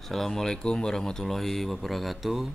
Assalamualaikum warahmatullahi wabarakatuh.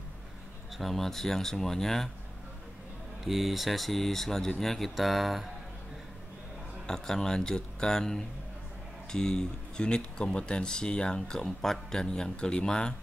Selamat siang semuanya. Di sesi selanjutnya kita akan lanjutkan di unit kompetensi yang keempat dan yang kelima.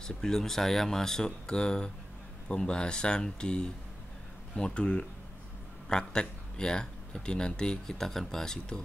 Sebelum saya masuk ke pembahasan di modul praktek ya Jadi nanti kita akan bahas itu.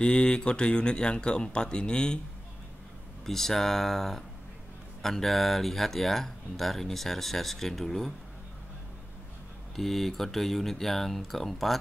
Di kode unit yang keempat ini bisa anda lihat ya bentar ini saya share screen dulu. Di kode unit yang keempat.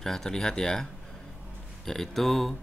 Sudah terlihat ya yaitu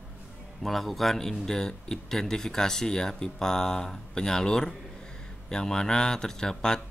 melakukan identifikasi ya pipa penyalur yang mana terdapat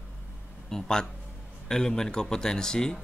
empat elemen kompetensi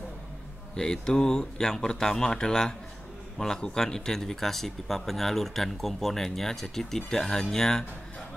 yaitu yang pertama adalah melakukan identifikasi pipa penyalur dan komponennya. Jadi tidak hanya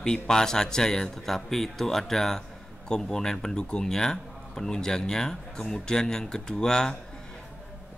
pipa saja ya tetapi itu ada komponen pendukungnya penunjangnya. Kemudian yang kedua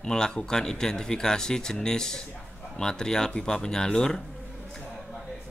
melakukan identifikasi jenis material pipa penyalur.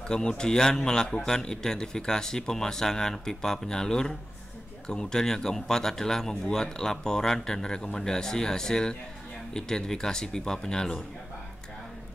Kemudian melakukan identifikasi pemasangan pipa penyalur Kemudian yang keempat adalah membuat laporan dan rekomendasi hasil identifikasi pipa penyalur.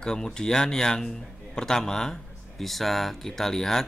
Kemudian yang pertama bisa kita lihat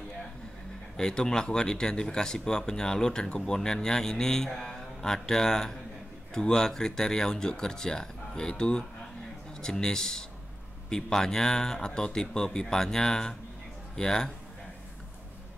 yaitu melakukan identifikasi pipa penyalur dan komponennya ini ada dua kriteria unjuk kerja yaitu jenis pipanya atau tipe pipanya ya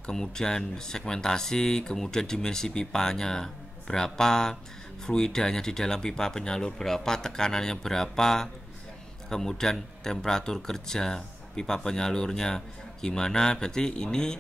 kemudian segmentasi, kemudian dimensi pipanya berapa, fluidanya di dalam pipa penyalur berapa, tekanannya berapa, kemudian temperatur kerja pipa penyalurnya gimana. Berarti ini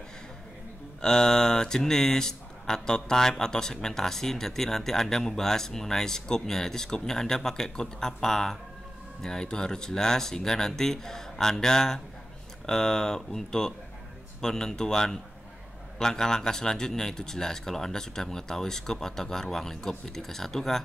uh, jenis atau type atau segmentasi jadi nanti Anda membahas mengenai scope-nya. Jadi scope-nya Anda pakai code apa? Ya, itu harus jelas sehingga nanti Anda uh, untuk penentuan langkah-langkah selanjutnya itu jelas kalau Anda sudah mengetahui skop ataukah ruang lingkup B31 kah,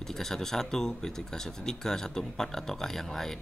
B311, B313, 14 ataukah yang lain.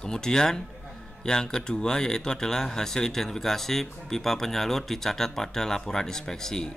Kemudian yang kedua yaitu adalah hasil identifikasi pipa penyalur dicatat pada laporan inspeksi.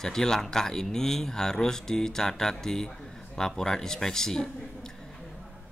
Jadi langkah ini harus dicatat di laporan inspeksi.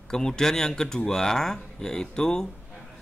Kemudian yang kedua yaitu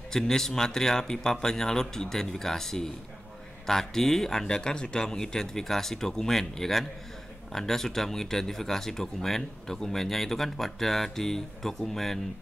jenis material pipa penyalur diidentifikasi. Tadi Anda kan sudah mengidentifikasi dokumen, ya kan? Anda sudah mengidentifikasi dokumen. Dokumennya itu kan pada di dokumen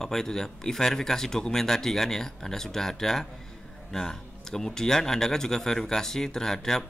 apa itu ya? Verifikasi dokumen tadi kan ya. Anda sudah ada. Nah, kemudian Anda kan juga verifikasi terhadap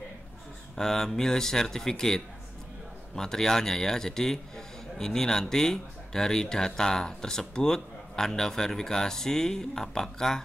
uh, mil certificate materialnya ya. Jadi ini nanti dari data tersebut anda verifikasi apakah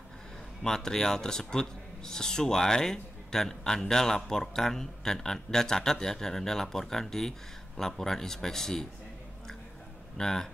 material tersebut sesuai dan Anda laporkan dan Anda catat ya dan Anda laporkan di laporan inspeksi. Nah,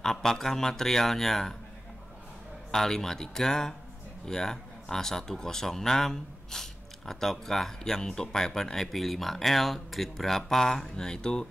apakah materialnya A53 ya, A106 ataukah yang untuk pipeline IP5L grade berapa? Nah, itu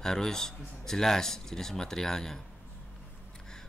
harus jelas jenis materialnya.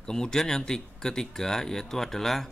Kemudian yang ketiga yaitu adalah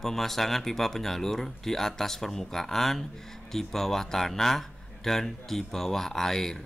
pemasangan pipa penyalur di atas permukaan, di bawah tanah, dan di bawah air.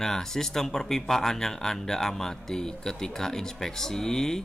Nah, sistem perpipaan yang Anda amati ketika inspeksi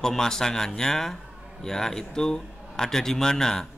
pemasangannya ya itu ada di mana?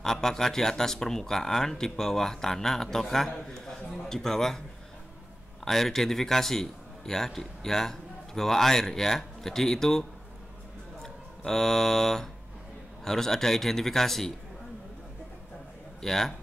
Apakah di atas permukaan, di bawah tanah ataukah di bawah air identifikasi? Ya, di, ya bawah air ya. Jadi itu eh, harus ada identifikasi ya.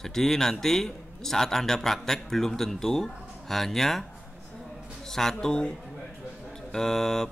Jadi nanti saat anda praktek belum tentu hanya satu eh,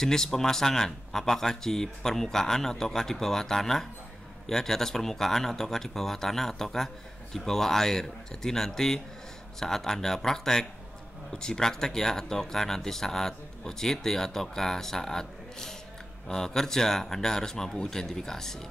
jenis pemasangan. Apakah di permukaan ataukah di bawah tanah ya di atas permukaan ataukah di bawah tanah ataukah di bawah air. Jadi nanti saat anda praktek uji praktek ya ataukah nanti saat OJT ataukah saat e, kerja Anda harus mampu identifikasi.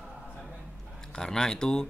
Karena itu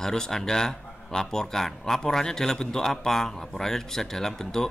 harus Anda laporkan. Laporannya dalam bentuk apa? Laporannya bisa dalam bentuk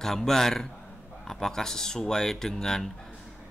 gambar apakah sesuai dengan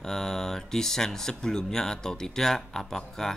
uh, desain sebelumnya atau tidak? Apakah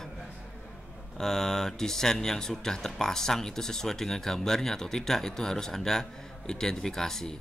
uh, desain yang sudah terpasang itu sesuai dengan gambarnya atau tidak? Itu harus Anda identifikasi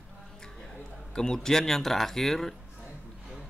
kemudian yang terakhir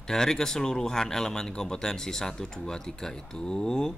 dari keseluruhan elemen kompetensi 1 2 3 itu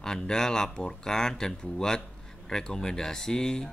Anda laporkan dan buat rekomendasi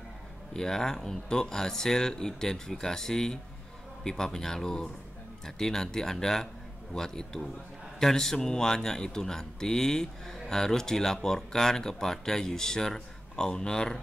ya untuk hasil identifikasi pipa penyalur. Jadi nanti Anda buat itu. Dan semuanya itu nanti harus dilaporkan kepada user owner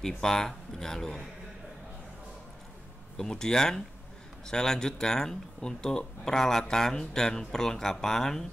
pipa penyalur. Kemudian saya lanjutkan untuk peralatan dan perlengkapan.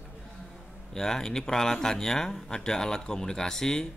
Ya ini peralatannya. Ada alat komunikasi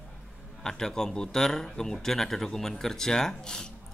ada komputer kemudian ada dokumen kerja.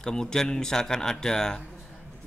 Kemudian misalkan ada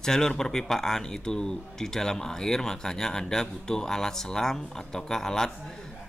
jalur perpipaan itu di dalam air makanya Anda butuh alat selam ataukah alat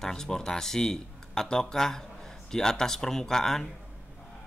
transportasi. Ataukah di atas permukaan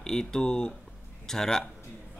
itu jarak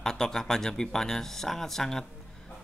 ataukah panjang pipanya sangat-sangat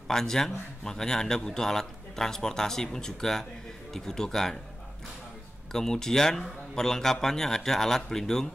panjang makanya Anda butuh alat transportasi pun juga dibutuhkan kemudian perlengkapannya ada alat pelindung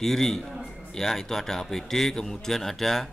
diri ya itu ada APD kemudian ada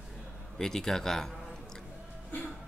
P3K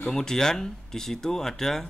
Kemudian di situ ada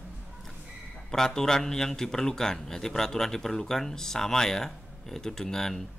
peraturan yang diperlukan. Jadi peraturan diperlukan sama ya, yaitu dengan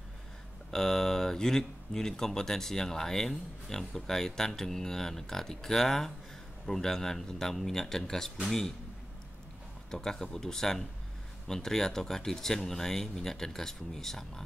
uh, unit unit kompetensi yang lain yang berkaitan dengan K3 perundangan tentang minyak dan gas bumi ataukah keputusan menteri ataukah dirjen mengenai minyak dan gas bumi sama.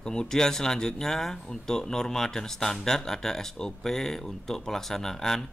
Kemudian selanjutnya untuk norma dan standar ada SOP untuk pelaksanaan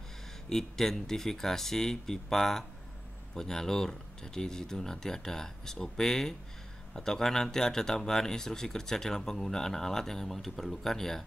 identifikasi pipa penyalur. Jadi di situ nanti ada SOP ataukah nanti ada tambahan instruksi kerja dalam penggunaan alat yang memang diperlukan ya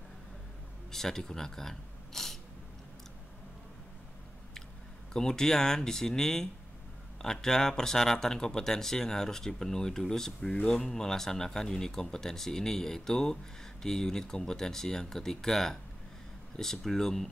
bisa digunakan. Kemudian di sini ada persyaratan kompetensi yang harus dipenuhi dulu sebelum melaksanakan unit kompetensi ini yaitu di unit kompetensi yang ketiga. Jadi sebelum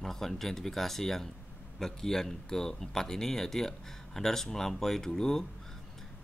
melakukan identifikasi yang bagian keempat ini jadi Anda harus melampaui dulu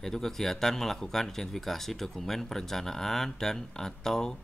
yaitu kegiatan melakukan identifikasi dokumen perencanaan dan atau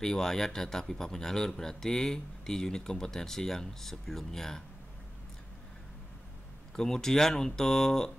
riwayat data pipa penyalur berarti di unit kompetensi yang sebelumnya. Kemudian untuk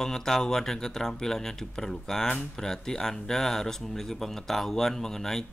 pengetahuan dan keterampilan yang diperlukan berarti Anda harus memiliki pengetahuan mengenai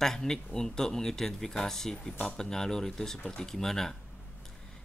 teknik untuk mengidentifikasi pipa penyalur itu seperti gimana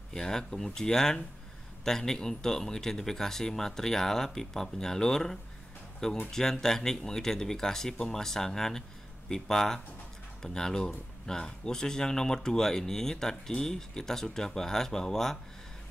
ya kemudian teknik untuk mengidentifikasi material pipa penyalur kemudian teknik mengidentifikasi pemasangan pipa penyalur. Nah khusus yang nomor dua ini tadi kita sudah bahas bahwa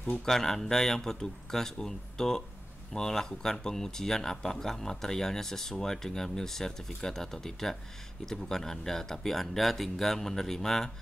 bukan anda yang bertugas untuk melakukan pengujian apakah materialnya sesuai dengan mil sertifikat atau tidak. Itu bukan Anda tapi Anda tinggal menerima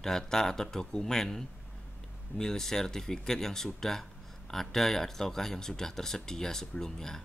data atau dokumen mil sertifikat yang sudah ada ya ataukah yang sudah tersedia sebelumnya?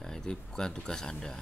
Ya itu bukan tugas Anda.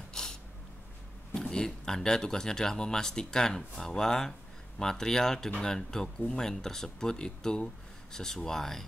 Jadi Anda tugasnya adalah memastikan bahwa material dengan dokumen tersebut itu sesuai.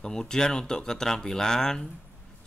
Kemudian untuk keterampilan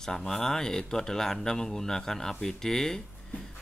sama yaitu adalah Anda menggunakan APD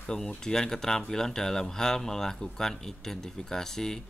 kemudian keterampilan dalam hal melakukan identifikasi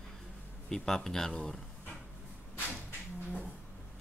pipa penyalur.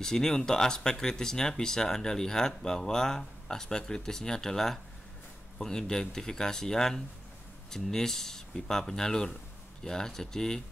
Di sini untuk aspek kritisnya bisa Anda lihat bahwa aspek kritisnya adalah pengidentifikasian jenis pipa penyalur ya. Jadi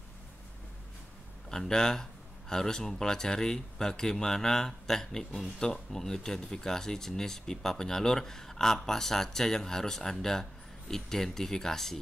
Anda harus mempelajari bagaimana teknik untuk mengidentifikasi jenis pipa penyalur apa saja yang harus Anda identifikasi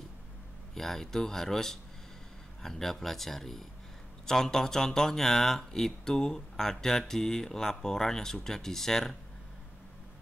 ya itu harus Anda pelajari contoh-contohnya itu ada di laporan yang sudah di-share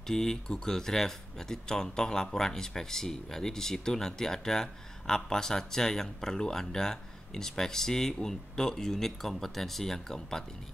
di Google Drive berarti contoh laporan inspeksi berarti di situ nanti ada apa saja yang perlu Anda inspeksi untuk unit kompetensi yang keempat ini.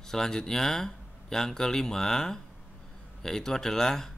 Selanjutnya, yang kelima yaitu adalah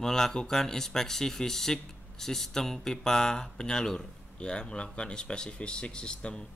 melakukan inspeksi fisik sistem pipa penyalur. Ya melakukan inspeksi fisik sistem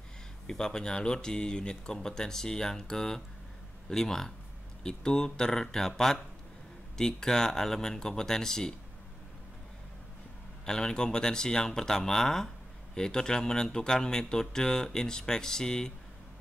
pipa penyalur di unit kompetensi yang ke-5 itu terdapat tiga elemen kompetensi. Elemen kompetensi yang pertama yaitu adalah menentukan metode inspeksi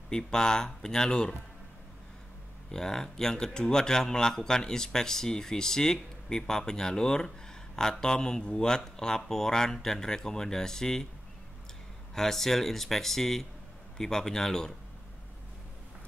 pipa penyalur. Ya yang kedua adalah melakukan inspeksi fisik pipa penyalur atau membuat laporan dan rekomendasi hasil inspeksi pipa penyalur.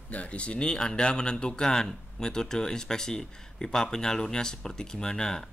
Nah, di sini Anda menentukan metode inspeksi pipa penyalurnya seperti gimana.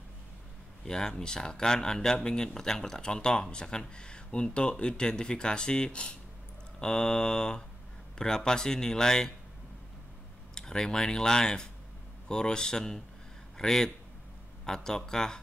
Ya, misalkan Anda ingin yang pertama contoh, misalkan untuk identifikasi eh, berapa sih nilai remaining life, corrosion rate ataukah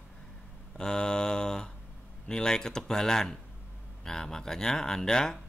eh, nilai ketebalan. Nah, makanya Anda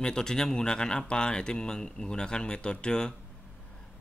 metodenya menggunakan apa? Yaitu menggunakan metode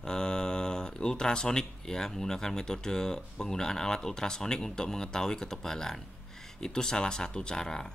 uh, ultrasonik ya, menggunakan metode penggunaan alat ultrasonik untuk mengetahui ketebalan. Itu salah satu cara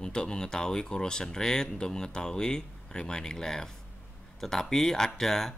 untuk mengetahui corrosion rate, untuk mengetahui remaining life. Tetapi ada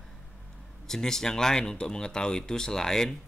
jenis yang lain untuk mengetahui itu selain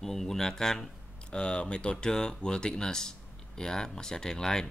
menggunakan uh, metode wall thickness ya masih ada yang lain.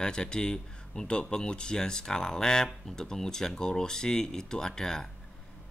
Ya jadi untuk pengujian skala lab untuk pengujian korosi itu ada.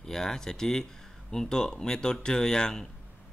Ya jadi untuk metode yang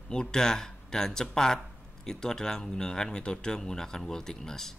mudah dan cepat itu adalah menggunakan metode menggunakan wall thickness.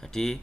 Jadi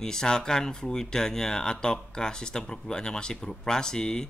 misalkan fluidanya ataukah sistem perpuluhannya masih beroperasi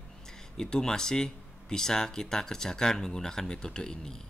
itu masih bisa kita kerjakan menggunakan metode ini.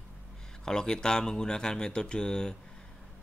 Kalau kita menggunakan metode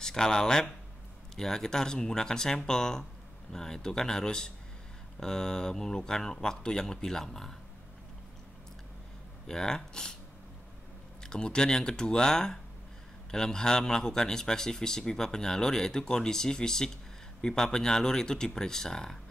skala lab ya kita harus menggunakan sampel. Nah itu kan harus e, memerlukan waktu yang lebih lama. Ya. Kemudian yang kedua dalam hal melakukan inspeksi fisik pipa penyalur yaitu kondisi fisik pipa penyalur itu diperiksa.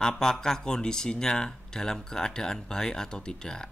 Apakah kondisinya dalam keadaan baik atau tidak?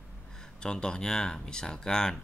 Contohnya misalkan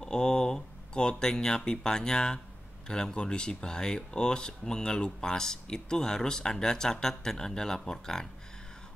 oh coatingnya pipanya dalam kondisi baik, oh mengelupas, itu harus Anda catat dan Anda laporkan.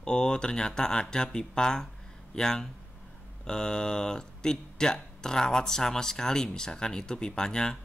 Oh ternyata ada pipa yang eh, tidak terawat sama sekali, misalkan itu pipanya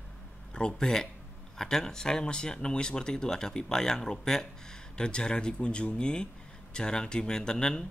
robek. Ada saya masih nemui seperti itu, ada pipa yang robek dan jarang dikunjungi, jarang di maintenance,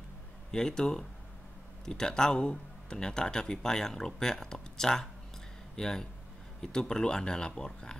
yaitu tidak tahu ternyata ada pipa yang robek atau pecah ya itu perlu Anda laporkan.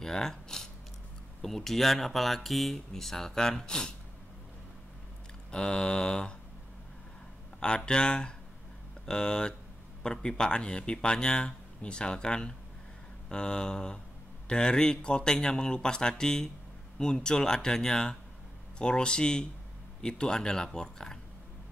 Ya. Kemudian apalagi misalkan eh, ada eh, perpipaan ya, pipanya misalkan eh, dari coatingnya mengelupas tadi muncul adanya korosi itu Anda laporkan.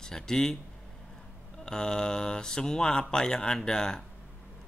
Jadi eh, semua apa yang Anda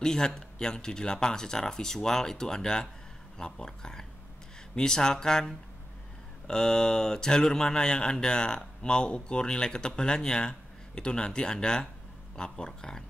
lihat yang di, di lapangan secara visual itu Anda laporkan. Misalkan eh, jalur mana yang Anda mau ukur nilai ketebalannya itu nanti Anda laporkan.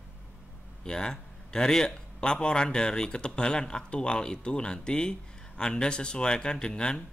Ya. Dari laporan dari ketebalan aktual itu nanti Anda sesuaikan dengan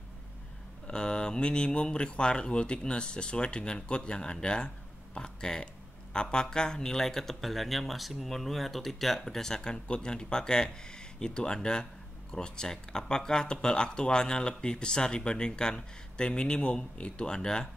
eh, minimum required wall thickness sesuai dengan code yang Anda pakai apakah nilai ketebalannya masih memenuhi atau tidak berdasarkan code yang dipakai itu Anda cross check apakah tebal aktualnya lebih besar dibandingkan T minimum? Itu Anda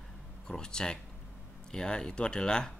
cross check ya itu adalah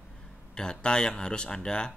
data yang harus Anda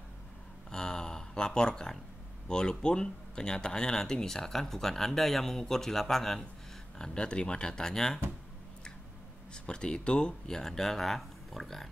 uh, laporkan. Walaupun kenyataannya nanti misalkan bukan Anda yang mengukur di lapangan Anda terima datanya seperti itu ya Anda laporkan.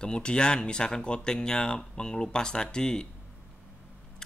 Kemudian misalkan coatingnya mengelupas tadi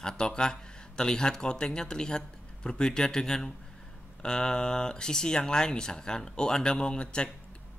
ataukah terlihat coatingnya terlihat berbeda dengan uh, sisi yang lain misalkan oh anda mau ngecek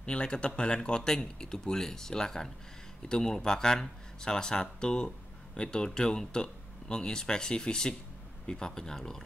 nilai ketebalan coating itu boleh silahkan itu merupakan salah satu metode untuk menginspeksi fisik pipa penyalur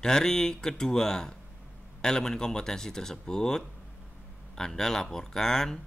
dari kedua elemen kompetensi tersebut anda laporkan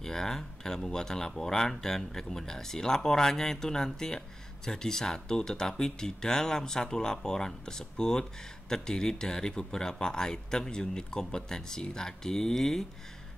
ya dalam pembuatan laporan dan rekomendasi. Laporannya itu nanti jadi satu tetapi di dalam satu laporan tersebut terdiri dari beberapa item unit kompetensi tadi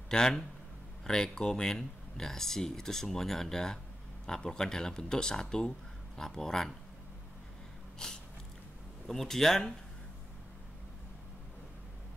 dan rekomendasi. Itu semuanya Anda laporkan dalam bentuk satu laporan. Kemudian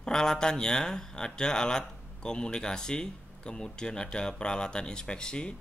peralatannya ada alat komunikasi kemudian ada peralatan inspeksi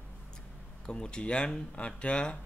kemudian ada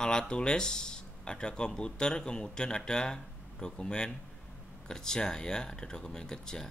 alat tulis ada komputer kemudian ada dokumen kerja ya ada dokumen kerja.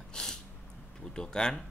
Butuhkan.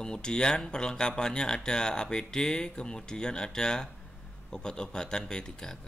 Kemudian perlengkapannya ada APD kemudian ada obat-obatan P3K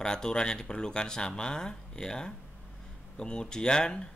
peraturan yang diperlukan sama ya. Kemudian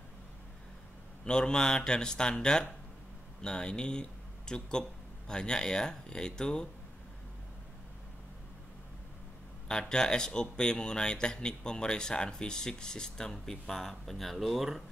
norma dan standar. Nah, ini cukup banyak ya, yaitu ada SOP mengenai teknik pemeriksaan fisik sistem pipa penyalur.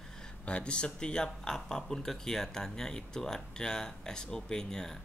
Berarti setiap apa pun kegiatannya itu ada SOP-nya.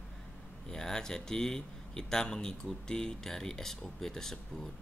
Ya, jadi kita mengikuti dari SOP tersebut.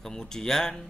Kemudian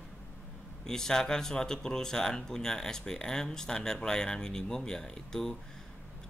misalkan suatu perusahaan punya SPM standar pelayanan minimum ya itu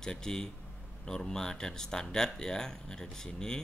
jadi norma dan standar ya yang ada di sini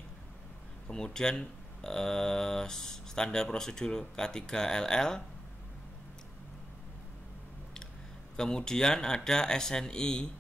kemudian eh, standar prosedur K3LL kemudian ada SNI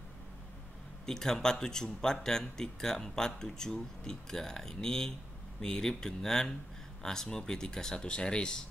3474 dan 3473 ini mirip dengan ASMO B31 series.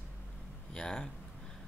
Ya.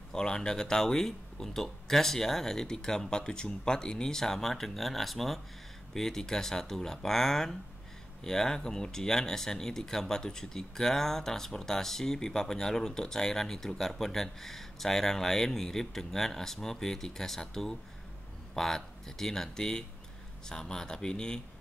Kalau Anda ketahui untuk gas ya, jadi 3474 ini sama dengan asma B318 ya, kemudian SNI 3473 transportasi pipa penyalur untuk cairan hidrokarbon dan cairan lain mirip dengan asma B314. Jadi nanti sama, tapi ini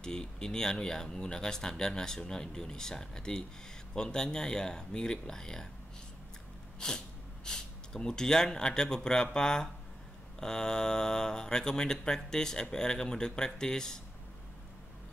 di ini anu ya menggunakan standar nasional Indonesia. Jadi kontennya ya mirip lah ya. Kemudian ada beberapa uh, recommended practice, API recommended practice.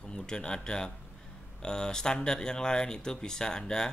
Kemudian ada uh, standar yang lain itu bisa Anda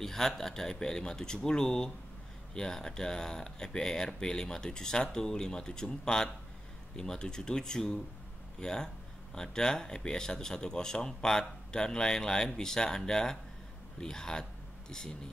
lihat ada API 570, ya ada API RP 571, 574, 577, ya ada EPS 1104 dan lain-lain bisa Anda lihat di sini.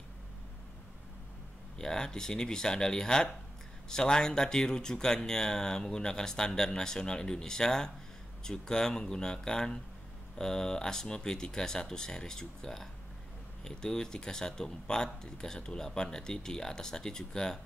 Ya, di sini bisa Anda lihat selain tadi rujukannya menggunakan standar nasional Indonesia juga menggunakan eh, ASME B31 series juga. Yaitu 314 318 jadi di atas tadi juga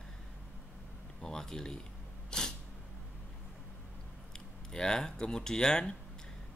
mewakili. Ya kemudian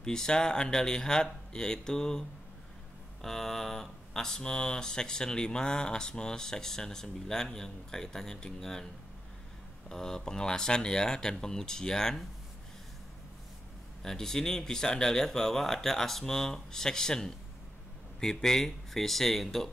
bisa anda lihat yaitu eh, asma section 5 asma section 9 yang kaitannya dengan e, pengelasan ya dan pengujian nah di sini bisa anda lihat bahwa ada asma section BPVC untuk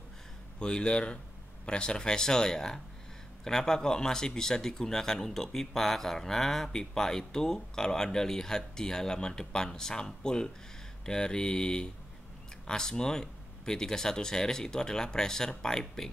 boiler pressure vessel ya Kenapa kok masih bisa digunakan untuk pipa? Karena pipa itu kalau Anda lihat di halaman depan sampul dari asma B31 series itu adalah pressure piping.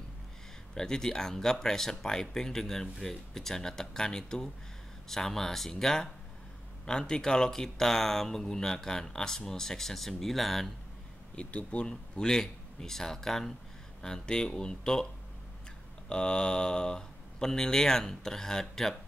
Berarti dianggap pressure piping dengan bejana tekan itu sama sehingga nanti kalau kita menggunakan asmo section 9 itu pun boleh. Misalkan nanti untuk uh, penilaian terhadap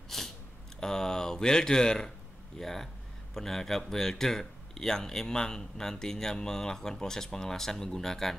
uh, welder ya terhadap welder yang emang nantinya melakukan proses pengelasan menggunakan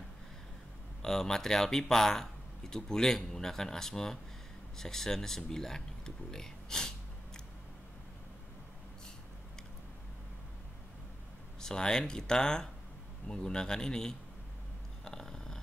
e, material pipa itu boleh menggunakan asma section 9 itu boleh selain kita menggunakan ini uh,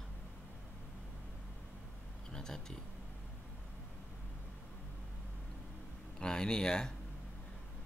mana tadi? Nah ini ya.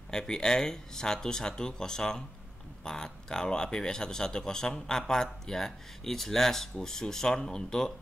API 110 kalau APW 110 apa ya? Ini jelas khususon untuk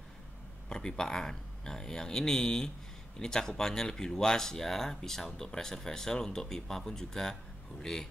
perpipaan. Nah yang ini ini cakupannya lebih luas ya. Bisa untuk pressure vessel untuk pipa pun juga boleh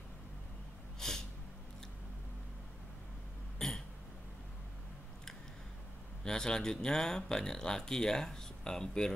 Nah, selanjutnya banyak lagi ya, hampir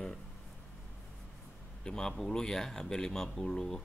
50 ya, hampir 50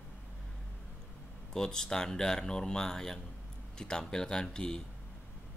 code standar norma yang ditampilkan di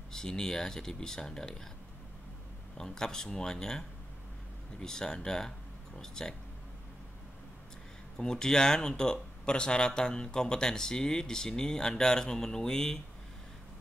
sini ya. Jadi bisa Anda lihat. Lengkap semuanya. Bisa Anda cross check. Kemudian untuk persyaratan kompetensi di sini Anda harus memenuhi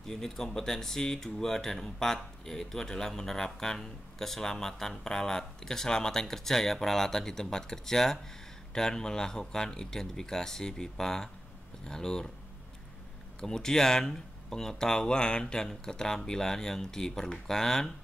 unit kompetensi 2 dan 4 yaitu adalah menerapkan keselamatan peralat keselamatan kerja ya peralatan di tempat kerja dan melakukan identifikasi pipa penyalur. Kemudian pengetahuan dan keterampilan yang diperlukan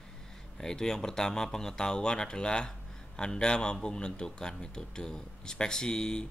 yaitu yang pertama pengetahuan adalah Anda mampu menentukan metode inspeksi,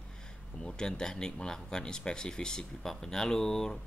kemudian teknik melakukan inspeksi fisik pipa penyalur,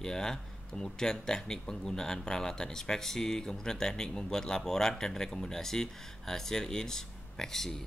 ya, kemudian teknik penggunaan peralatan inspeksi, kemudian teknik membuat laporan dan rekomendasi hasil inspeksi.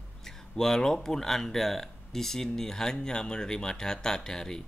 Walaupun Anda di sini hanya menerima data dari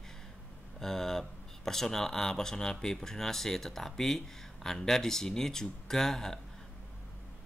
uh, personal A, personal B, personal C, tetapi Anda di sini juga ha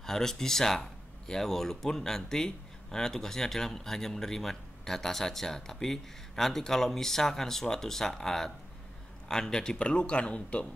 harus bisa ya walaupun nanti Anda tugasnya adalah hanya menerima data saja. Tapi nanti kalau misalkan suatu saat Anda diperlukan untuk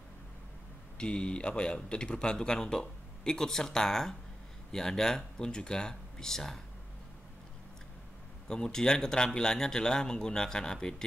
di apa ya, untuk diperbantukan untuk ikut serta, ya Anda pun juga bisa. Kemudian keterampilannya adalah menggunakan APD,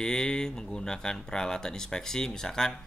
menggunakan peralatan inspeksi, misalkan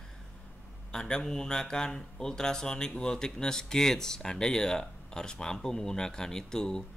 Anda menggunakan ultrasonic wall thickness gauge, Anda ya harus mampu menggunakan itu.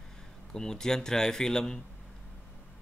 Kemudian dry film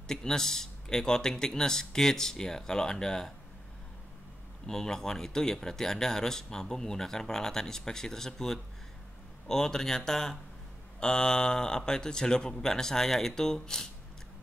thickness eh coating thickness gauge ya kalau anda mau melakukan itu ya berarti anda harus mampu menggunakan peralatan inspeksi tersebut oh ternyata eh, apa itu jalur perpipaan saya itu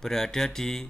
berada di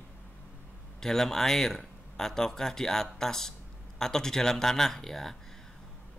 dalam air ataukah di atas atau di dalam tanah ya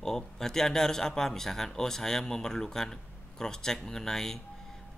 oh berarti anda harus apa misalkan oh saya memerlukan cross check mengenai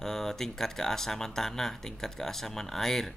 eh, tingkat keasaman tanah tingkat keasaman air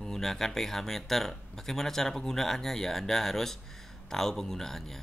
menggunakan pH meter. Bagaimana cara penggunaannya? Ya, Anda harus tahu penggunaannya.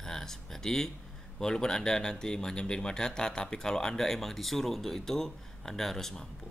Nah, jadi walaupun Anda nanti hanya menerima data, tapi kalau Anda emang disuruh untuk itu, Anda harus mampu.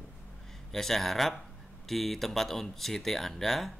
Ya, saya harap di tempat OJT Anda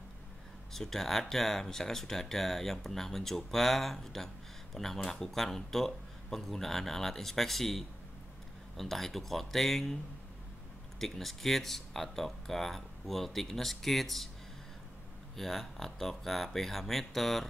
sudah ada, misalkan sudah ada yang pernah mencoba, sudah pernah melakukan untuk penggunaan alat inspeksi. Entah itu coating, thickness gauge ataukah wall thickness gauge ya ataukah pH meter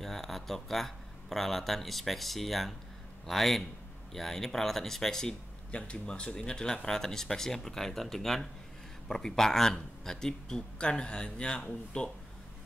ya ataukah peralatan inspeksi yang lain. Ya ini peralatan inspeksi yang dimaksud ini adalah peralatan inspeksi yang berkaitan dengan perpipaan. Berarti bukan hanya untuk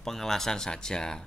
pengelasan saja.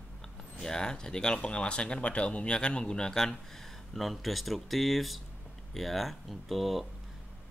Ya jadi kalau pengelasan kan pada umumnya kan menggunakan non destruktif ya untuk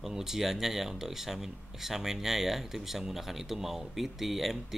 pengujiannya ya untuk eksamen eksamennya ya itu bisa menggunakan itu mau PT, MT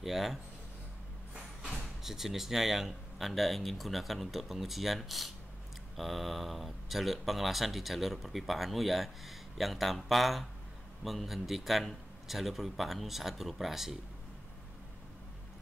ya. Sejenisnya yang anda ingin gunakan untuk pengujian uh, jalur pengelasan di jalur perpipaanmu ya yang tanpa menghentikan jalur perpipaanmu saat beroperasi.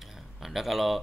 Ya, anda kalau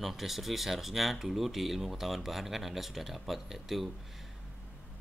non destruktif seharusnya dulu di ilmu pengetahuan bahan kan anda sudah dapat yaitu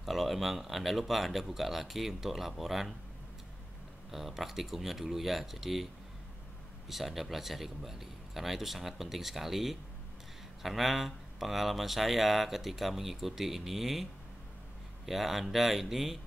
kalau emang anda lupa anda buka lagi untuk laporan e, praktikumnya dulu ya. Jadi bisa anda pelajari kembali. Karena itu sangat penting sekali. Karena pengalaman saya ketika mengikuti ini ya anda ini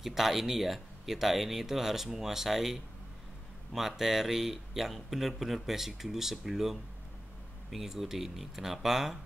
kita ini ya kita ini itu harus menguasai materi yang benar-benar basic dulu sebelum mengikuti ini. Kenapa?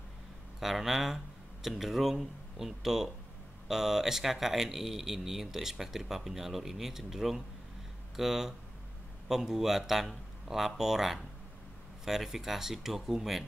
Karena cenderung untuk eh, SKKNI ini untuk inspektur penyalur ini cenderung ke pembuatan laporan verifikasi dokumen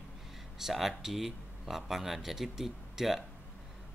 saat di lapangan. Jadi tidak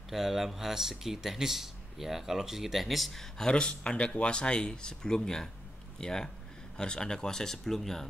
dalam hal segi teknis ya. Kalau segi teknis harus anda kuasai sebelumnya ya. Harus anda kuasai sebelumnya.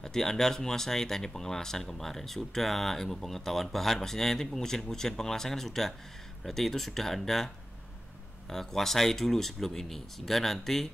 Berarti Anda harus menguasai teknik pengelasan kemarin. Sudah, ilmu pengetahuan bahan pastinya nanti pengujian-pengujian pengelasan kan sudah. Berarti itu sudah anda uh, kuasai dulu sebelum ini. Sehingga nanti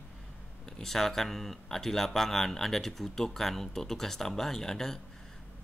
misalkan di lapangan anda dibutuhkan untuk tugas tambahan ya anda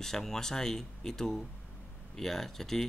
bisa menguasai itu ya jadi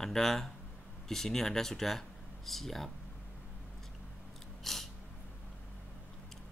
anda di sini Anda sudah siap.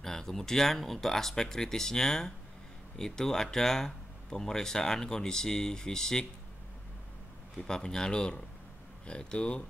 Nah, kemudian untuk aspek kritisnya itu ada pemeriksaan kondisi fisik pipa penyalur yaitu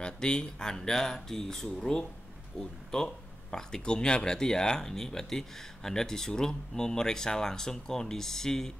berarti Anda disuruh untuk praktikumnya berarti ya. Ini berarti Anda disuruh memeriksa langsung kondisi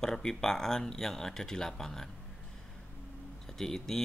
perpipaan yang ada di lapangan. Jadi ini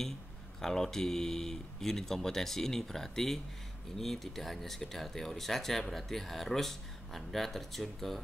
kalau di unit kompetensi ini berarti ini tidak hanya sekedar teori saja berarti harus Anda terjun ke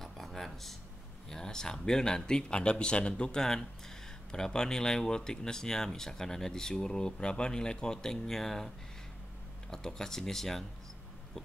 lapangan ya sambil nanti Anda bisa menentukan berapa nilai wall thicknessnya. Misalkan Anda disuruh berapa nilai coatingnya ataukah jenis yang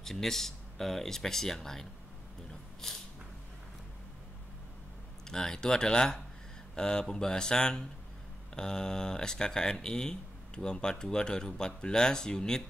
jenis uh, inspeksi yang lain nah itu adalah uh, pembahasan uh, SKKNI 242 2014 unit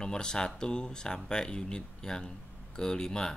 nomor 1 sampai unit yang kelima.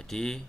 Jadi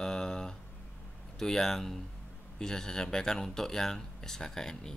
uh, itu yang bisa saya sampaikan untuk yang SKKNI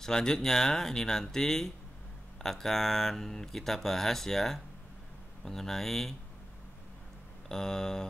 selanjutnya ini nanti akan kita bahas ya mengenai uh,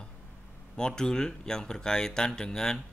modul yang berkaitan dengan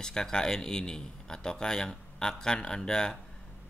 SKKN ini ataukah yang akan Anda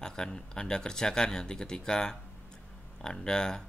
akan Anda kerjakan nanti ketika Anda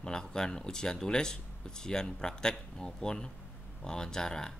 melakukan ujian tulis, ujian praktek maupun wawancara.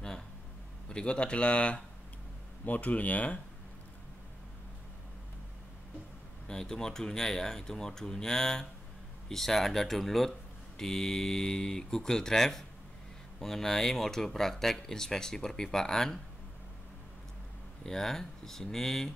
Nah, berikut adalah modulnya. Nah itu modulnya ya. Itu modulnya bisa anda download di Google Drive mengenai modul praktek inspeksi perpipaan. Ya di sini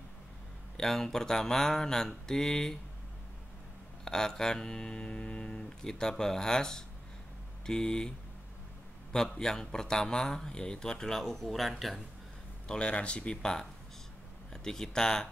yang pertama nanti akan kita bahas di bab yang pertama yaitu adalah ukuran dan toleransi pipa. Jadi kita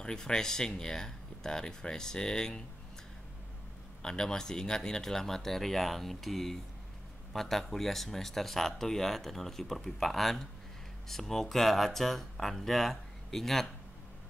refreshing ya, kita refreshing. Anda masih ingat ini adalah materi yang di mata kuliah semester 1 ya, teknologi perpipaan. Semoga aja Anda ingat.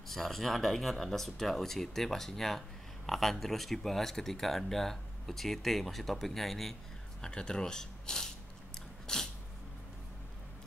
Seharusnya Anda ingat Anda sudah UJT pastinya akan terus dibahas ketika Anda UJT. Masih topiknya ini ada terus.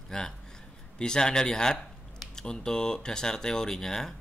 Nah, bisa Anda lihat untuk dasar teorinya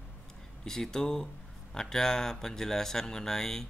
di situ ada penjelasan mengenai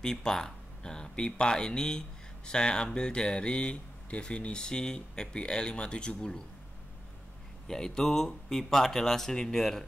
pipa. Nah, pipa ini saya ambil dari definisi EPL 570 yaitu pipa adalah silinder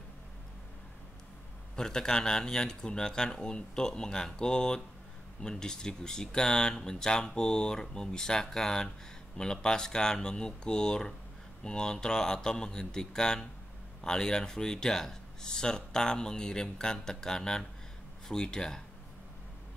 bertekanan yang digunakan untuk mengangkut, mendistribusikan, mencampur, memisahkan, melepaskan, mengukur, mengontrol atau menghentikan aliran fluida serta mengirimkan tekanan fluida.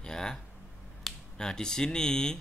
Ya. Nah, di sini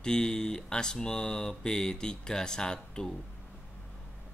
di ASME B318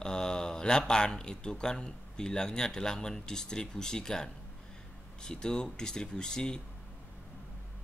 eh, itu kan bilangnya adalah mendistribusikan. Di situ distribusi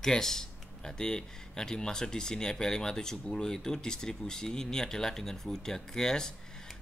gas Berarti yang dimaksud di sini EPL 570 itu distribusi ini adalah dengan fluida gas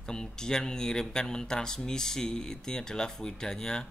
kemudian mengirimkan mentransmisi itu adalah fluidanya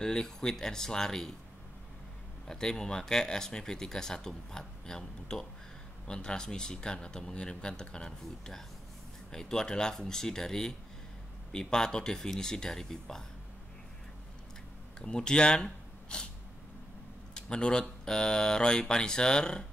liquid and slurry. Berarti memakai SME B314 yang untuk mentransmisikan atau mengirimkan tekanan fluida. Nah, itu adalah fungsi dari pipa atau definisi dari pipa. Kemudian Menurut uh, Roy Paniser,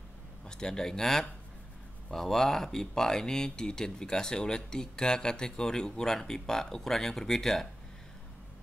pasti Anda ingat bahwa pipa ini diidentifikasi oleh tiga kategori ukuran pipa, ukuran yang berbeda.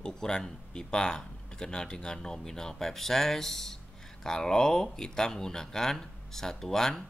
Ukuran pipa dikenal dengan nominal pipe size. Kalau kita menggunakan satuan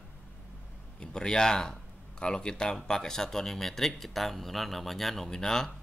imperial, kalau kita pakai satuan yang metrik, kita mengenal namanya nominal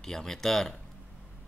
diameter.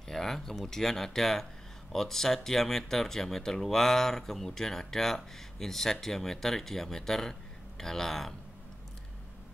Ya, kemudian ada outside diameter diameter luar kemudian ada inside diameter diameter dalam.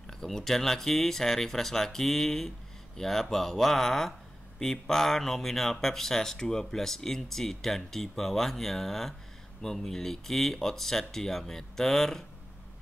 Nah, kemudian lagi saya refresh lagi ya bahwa pipa nominal pep size 12 inci dan di bawahnya memiliki offset diameter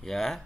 ya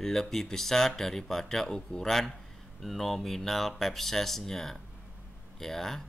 lebih besar daripada ukuran nominal pep size-nya ya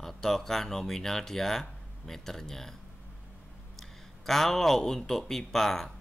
ataukah nominal diameternya kalau untuk pipa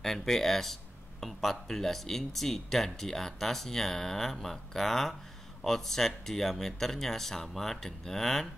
NPS 14 inci dan di atasnya maka offset diameternya sama dengan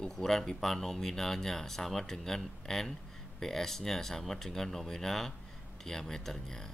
ukuran pipa nominalnya sama dengan NPS-nya sama dengan nominal diameternya.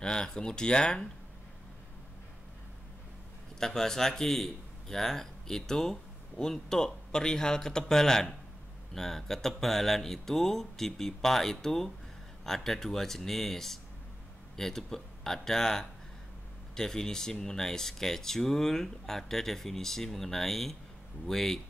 Nah, kemudian kita bahas lagi ya, itu untuk perihal ketebalan. Nah, ketebalan itu di pipa itu ada dua jenis, yaitu ada definisi mengenai schedule, ada definisi mengenai weight.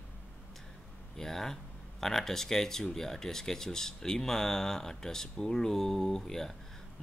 Ya, kan ada schedule ya, ada schedule 5, ada 10, ya,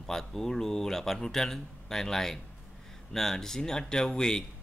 40, 80 dan lain-lain. Nah, di sini ada weight.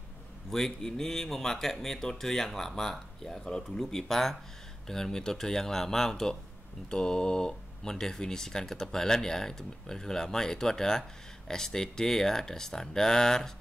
Weight ini memakai metode yang lama. Ya. Kalau dulu pipa dengan metode yang lama untuk untuk mendefinisikan ketebalan ya, itu metode lama yaitu adalah STD ya ada standar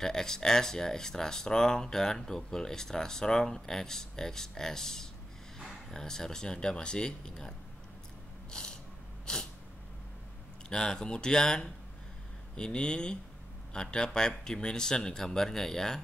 ada XS ya extra strong dan double extra strong XXS nah seharusnya anda masih ingat. Nah kemudian ini ada pipe dimension gambarnya ya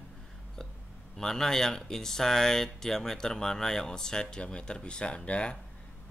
mana yang inside diameter mana yang outside diameter bisa anda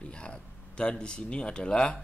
lihat dan di sini adalah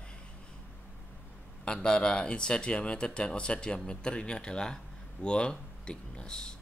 antara inside diameter dan outside diameter ini adalah wall thickness.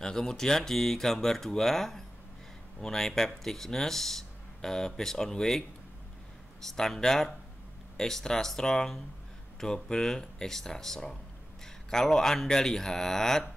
nah, kemudian di gambar 2 mengenai pipe thickness uh, based on weight standar extra strong double extra strong. Kalau Anda lihat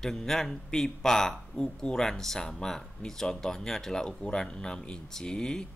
dengan pipa ukuran sama, ini contohnya adalah ukuran 6 inci,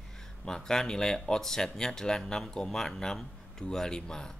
maka nilai offsetnya adalah 6,625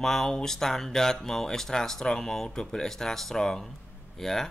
mau standar mau extra strong mau double extra strong ya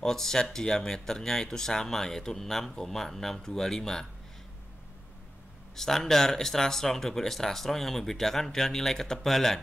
offset diameternya itu sama yaitu 6,625 standar extra strong double extra strong yang membedakan adalah nilai ketebalan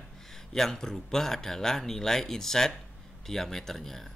yang berubah adalah nilai inside diameternya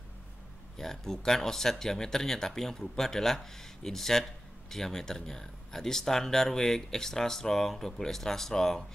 ya bukan offset diameternya tapi yang berubah adalah inside diameternya jadi standar weight extra strong, double extra strong.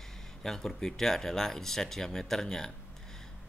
Yang berbeda adalah inside diameternya.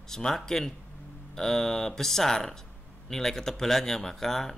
Semakin e, besar nilai ketebalannya maka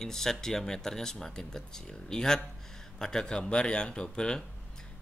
inside diameternya semakin kecil. Lihat pada gambar yang double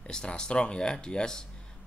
extra strong ya, dia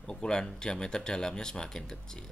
ukuran diameter dalamnya semakin kecil.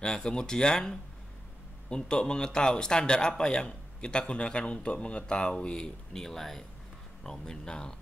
Nah, kemudian untuk mengetahui standar apa yang kita gunakan untuk mengetahui nilai nominal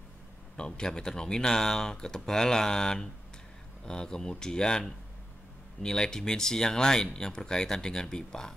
diameter nominal ketebalan eh, kemudian nilai dimensi yang lain yang berkaitan dengan pipa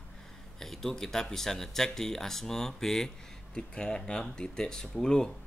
yaitu kita bisa ngecek di ASME B36.10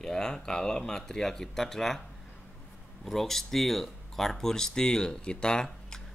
ya kalau material kita adalah rock steel carbon steel kita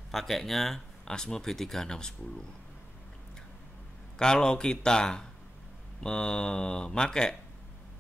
pakainya ASME B3610 kalau kita memakai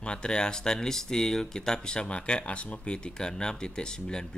material stainless steel kita bisa pakai asma B36.19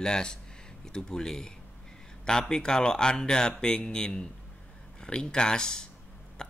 itu boleh. Tapi kalau anda pengen ringkas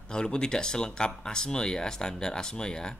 walaupun tidak selengkap asma ya standar asma ya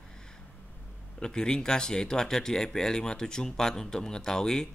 lebih ringkas yaitu ada di IPL 574 untuk mengetahui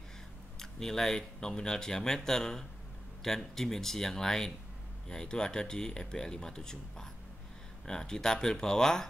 nilai nominal diameter dan dimensi yang lain yaitu ada di EPL 574 Nah, di tabel bawah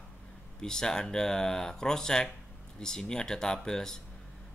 bisa Anda cross check. Di sini ada tabel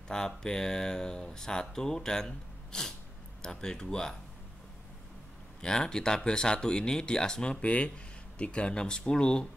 tabel 1 dan tabel 2. Ya, di tabel 1 ini di ASME B3610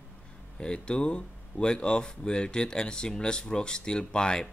yaitu weight of welded and seamless rock steel pipe.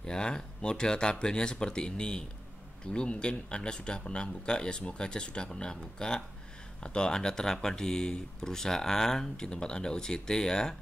Ya, model tabelnya seperti ini. Dulu mungkin Anda sudah pernah buka, ya semoga aja sudah pernah buka atau Anda terapkan di perusahaan di tempat Anda UJT ya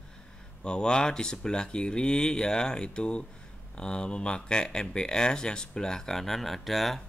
bahwa di sebelah kiri ya itu e, memakai MPS yang sebelah kanan ada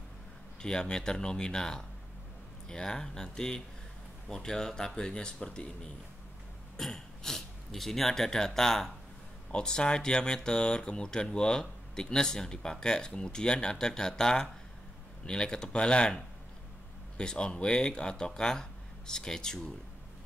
diameter nominal ya nanti model tabelnya seperti ini di sini ada data outside diameter kemudian wall thickness yang dipakai. Kemudian ada data nilai ketebalan based on weight ataukah schedule.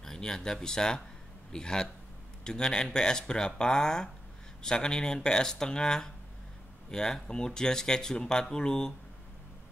Nah ini anda bisa lihat. Dengan NPS berapa? Misalkan ini NPS setengah ya kemudian schedule 40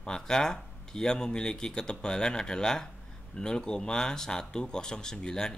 maka dia memiliki ketebalan adalah 0,109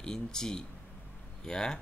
inci ya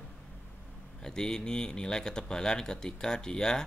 jadi ini nilai ketebalan ketika dia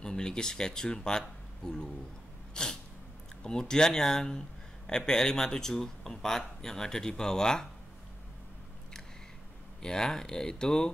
memiliki schedule 40 kemudian yang EPL 574 yang ada di bawah ya yaitu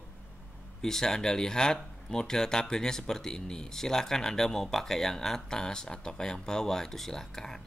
bisa Anda lihat model tabelnya seperti ini. Silahkan Anda mau pakai yang atas atau yang bawah itu silahkan.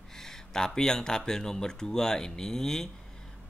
Tapi yang tabel nomor 2 ini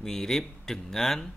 mirip dengan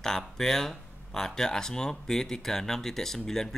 tabel pada ASMO B36.19.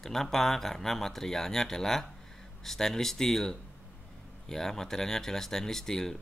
Kenapa? Karena materialnya adalah stainless steel. Ya, materialnya adalah stainless steel.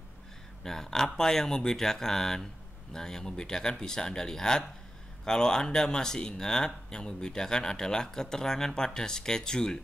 Nah, apa yang membedakan? Nah, yang membedakan bisa Anda lihat kalau Anda masih ingat, yang membedakan adalah keterangan pada schedule.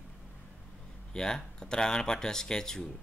Ya, keterangan pada schedule.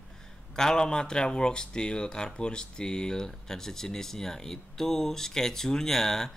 Kalau material work steel, carbon steel dan sejenisnya itu schedule-nya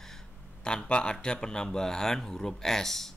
tanpa ada penambahan huruf S.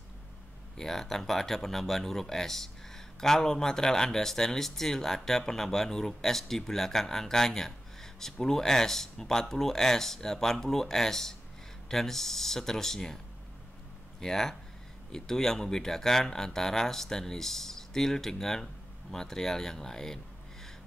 Ya, tanpa ada penambahan huruf S. Kalau material Anda stainless steel ada penambahan huruf S di belakang angkanya. 10S, 40S, 80S, dan seterusnya. Ya, itu yang membedakan antara stainless steel dengan material yang lain.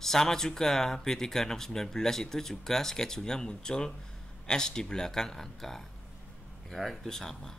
Sama juga B3619 itu juga schedule-nya muncul S di belakang angka. Ya, itu sama.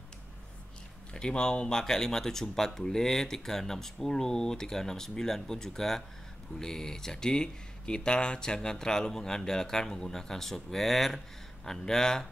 Jadi mau pakai 574 boleh, 3610, 369 pun juga boleh. Jadi kita jangan terlalu mengandalkan menggunakan software. Anda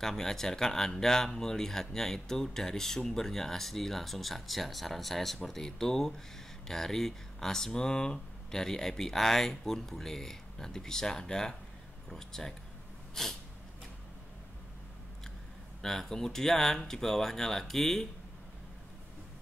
kami ajarkan Anda melihatnya itu dari sumbernya asli langsung saja. Saran saya seperti itu. Dari ASME, dari API pun boleh. Nanti bisa Anda cross check. Nah, kemudian di bawahnya lagi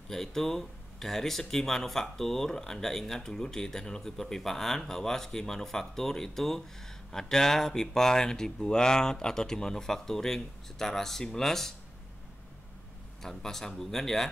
yaitu dari segi manufaktur, Anda ingat dulu di teknologi perpipaan bahwa segi manufaktur itu ada pipa yang dibuat atau dimanufacturing secara seamless tanpa sambungan ya.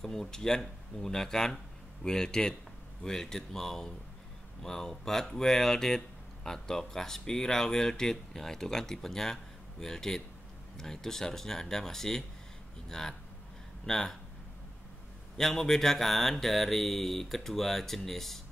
Kemudian menggunakan welded. Welded mau mau butt welded atau spiral welded. Nah itu kan tipenya welded nah itu seharusnya anda masih ingat. Nah yang membedakan dari kedua jenis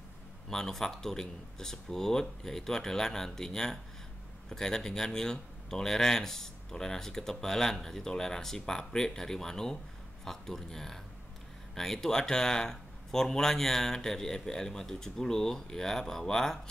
manufacturing tersebut yaitu adalah nantinya berkaitan dengan mil tolerance toleransi ketebalan jadi toleransi pabrik dari manufakturnya. Nah itu ada formulanya dari EPL 570 ya bahwa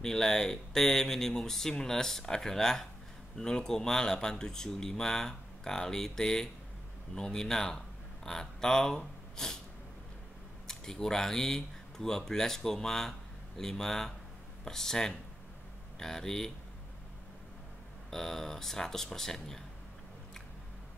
nilai T minimum seamless adalah 0,875 kali T nominal atau dikurangi 12,5 persen dari eh, 100 persennya.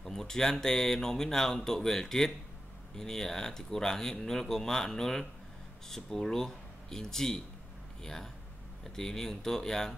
Kemudian T nominal untuk welded ini ya dikurangi 0,010 inci ya. Jadi ini untuk yang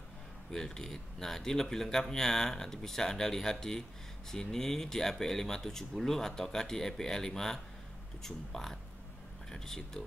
welded nah ini lebih lengkapnya. Nanti bisa anda lihat di sini di APL 570 ataukah di APL 574 ada di situ.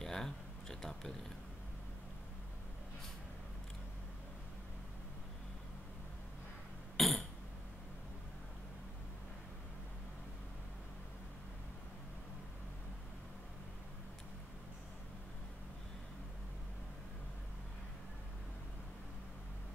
Ya ada tabelnya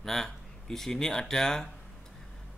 Nah, di sini ada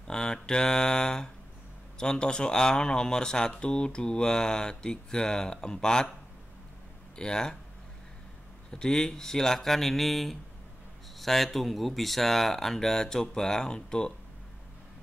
ada contoh soal nomor 1 2 3 4 ya jadi silahkan ini saya tunggu bisa anda coba untuk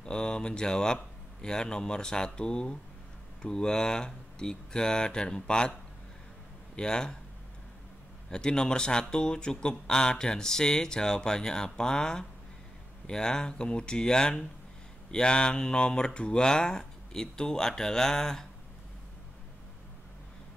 e, menjawab ya nomor 1 2 3 dan 4 ya Jadi nomor satu cukup A dan C jawabannya apa? Ya, kemudian yang nomor dua itu adalah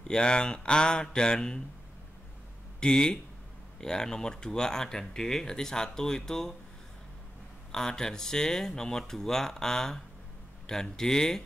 yang A dan D. Ya nomor 2 A dan D. Jadi satu itu A dan C nomor 2 A dan D.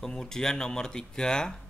Kemudian nomor 3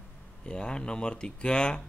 ya nomor 3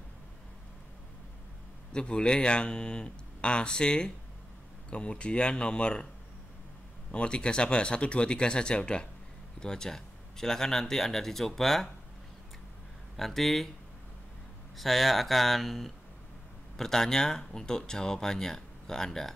itu boleh yang AC kemudian nomor nomor 3 sabar 1 2 3 saja udah. Itu aja. Silahkan nanti anda dicoba. Nanti saya akan bertanya untuk jawabannya ke Anda.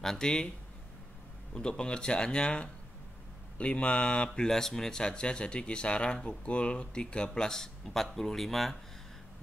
Nanti untuk pengerjaannya 15 menit saja jadi kisaran pukul 13.45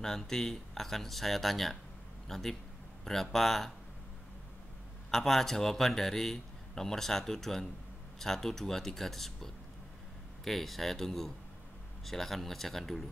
nanti akan saya tanya. Nanti berapa apa jawaban dari nomor 1 2 1 2 3 tersebut. Oke, saya tunggu. Silahkan mengerjakan dulu.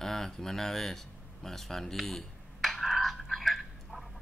ah gimana wes Mas Fandi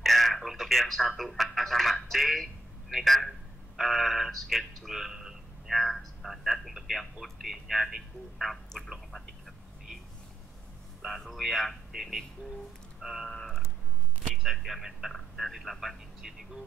ya untuk yang satu A sama C ini kan uh, schedule-nya standar untuk yang OD-nya niku 60,3 mili lalu yang D niku uh, bisa diameter dari 8 inci niku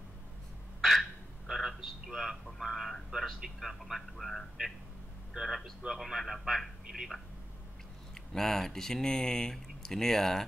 202,203,2 eh 202,8 mili pak Nah, di sini ini ya.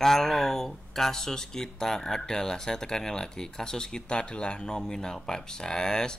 Kalau kasus kita adalah saya tekankan lagi, kasus kita adalah nominal pipe size,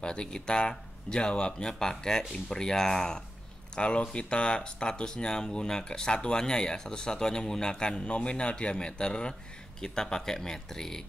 berarti kita jawabnya pakai imperial. Kalau kita statusnya menggunakan satuannya ya, satu satuannya menggunakan nominal diameter, kita pakai metrik.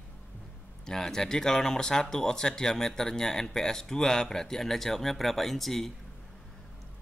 Nah, jadi kalau nomor satu offset diameternya NPS 2 berarti Anda jawabnya berapa inci?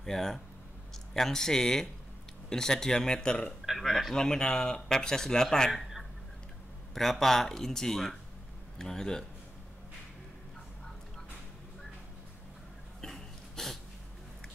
Ya. Yang C inside diameter nominal pipe size 8 berapa inci nah itu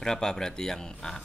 berapa berarti yang A?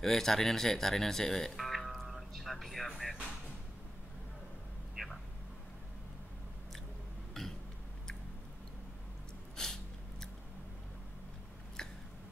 Weh, cariin sih, cariin sih, weh.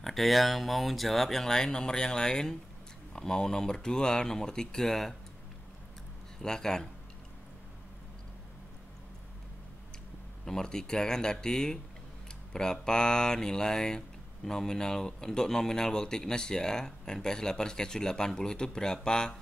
ada yang mau jawab yang lain nomor yang lain? Mau nomor 2 nomor 3 silahkan. Nomor 3 kan tadi berapa nilai nominal untuk nominal work thickness ya NPS 8 schedule 80 itu berapa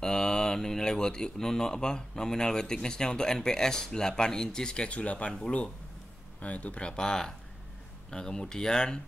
uh, nilai work no, apa nominal work thicknessnya untuk NPS 8 inci schedule 80 nah itu berapa Nah, kemudian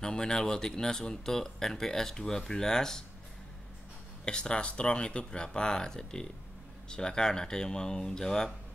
nominal wall thickness untuk NPS 12 extra strong itu berapa? Jadi silakan ada yang mau jawab.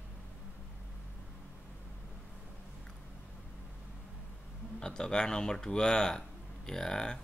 Ataukah nomor 2 ya.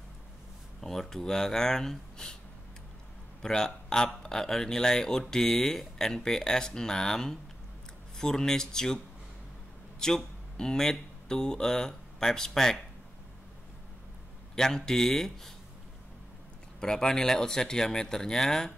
Nomor 2 kan berapa uh, nilai OD NPS 6 furnace tube tube made to a pipe spec. Yang D berapa nilai outside diameternya?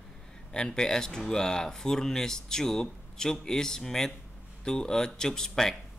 NPS 2 furnace tube tube is made to a tube spec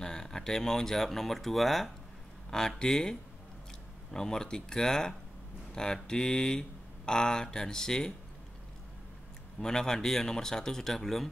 nah ada yang mau jawab nomor 2 AD nomor 3 tadi A dan C. Mana Fandi? Yang nomor satu sudah belum?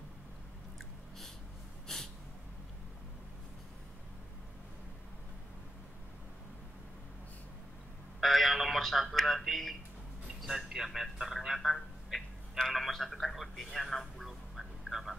Nomor satu tadi bisa diameternya kan eh yang nomor satu kan OD-nya 60,3 pak.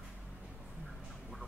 60,3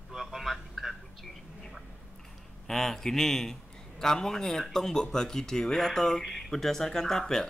itu 2,37 ini pak. Nah gini. Kamu ngitung mbok bagi dewe atau berdasarkan tabel?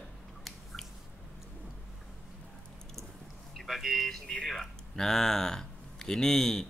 Dibagi sendiri pak. Nah gini.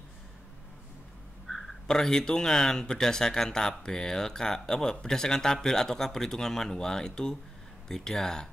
Perhitungan berdasarkan tabel apa berdasarkan tabel ataukah perhitungan manual itu beda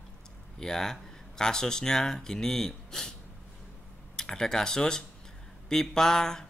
ya. Kasusnya gini. Ada kasus pipa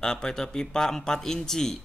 apa itu? Pipa 4 inci.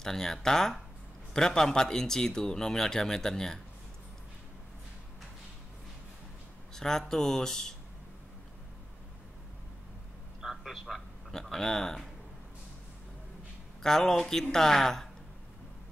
Ternyata berapa 4 inci itu nominal diameternya? 100 100 pak. Nah, nah. kalau kita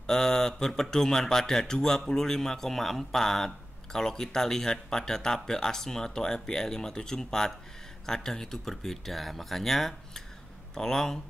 eh, berpedoman pada 25,4 kalau kita lihat pada tabel asma atau API 574 kadang itu berbeda. Makanya tolong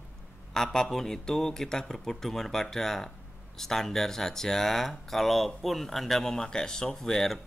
apa pun itu kita berpedoman pada standar saja. Kalaupun anda memakai software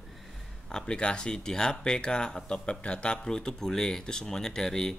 aplikasi di HP kah atau web data bro itu boleh. Itu semuanya dari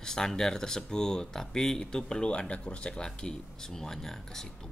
standar tersebut. Tapi itu perlu anda cross check lagi semuanya ke situ.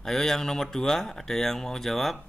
Ayo yang nomor dua ada yang mau jawab?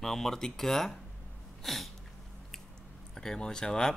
Nomor tiga ada yang mau jawab?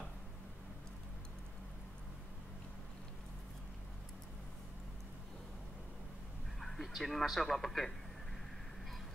Izin masuk Pak.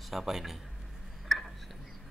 Siapa ini?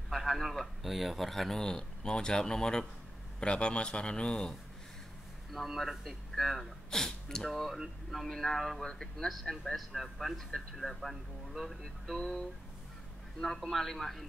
Farhanul Pak. Oh iya Farhanul. Mau jawab nomor berapa Mas Farhanul? Nomor 3 Pak. Untuk nominal wall thickness NPS 8 schedule 80 itu 0,5 in.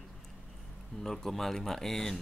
0,5 in.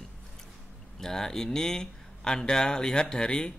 Nah, ini Anda lihat dari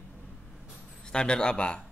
standar apa?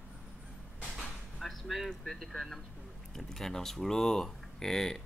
ASME B3610. 3610. Oke.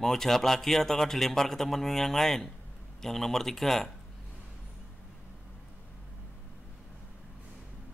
Mau jawab lagi atau dilempar ke teman yang lain? Yang nomor 3.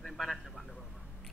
Lempar aja Pak.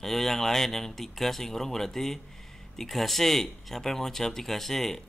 Ayo yang lain, yang 3 sing urung berarti 3C. Siapa yang mau jawab 3C?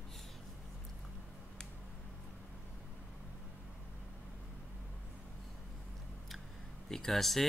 Tiga C,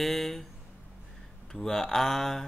2A,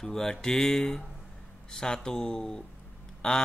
2D, 1A,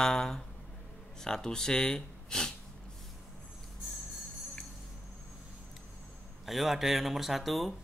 1C. Ayo ada yang nomor satu?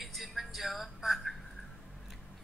Izin menjawab, Pak.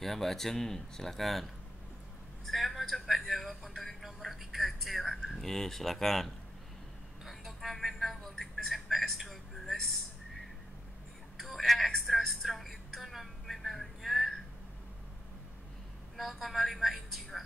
Ya Mbak Ajeng, silakan. Saya mau coba jawab untuk yang nomor 3C, Pak. Oke, silakan. Untuk nominal volt thickness NPS 12 itu yang extra strong itu nominalnya 0,5 inci, Pak.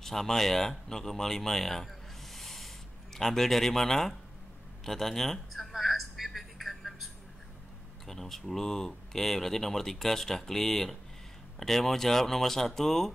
Sama ya, 0,5 ya. Ambil dari mana? Datanya? Sama SPB 3610. 3610. Oke, berarti nomor 3 sudah clear. Ada yang mau jawab nomor 1?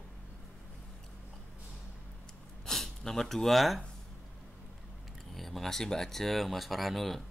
Nomor 2? Ya, makasih Mbak Ajeng, Mas Farhanul.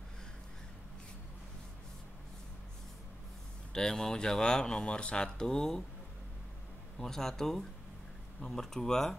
Ada yang mau jawab nomor 1? Nomor 1? Nomor 2?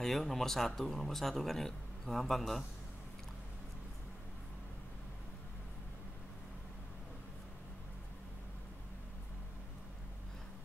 Ayo nomor satu, nomor satu kan ya gampang toh.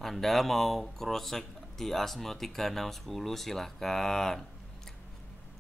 Anda mau cross check di Asmo 3610 silahkan.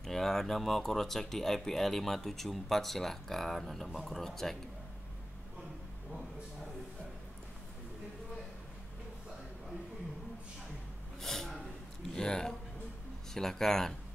Ya Anda mau cross check di IPL 574 silahkan Anda mau cross check Ya silakan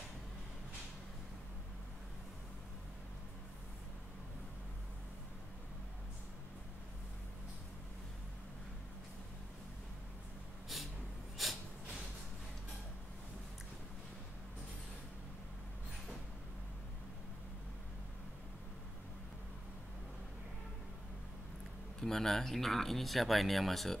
gimana ini ini siapa ini yang masuk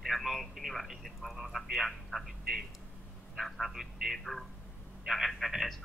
ya mau ini pak izin mau melengkapi yang satu C yang satu C itu yang NPS 8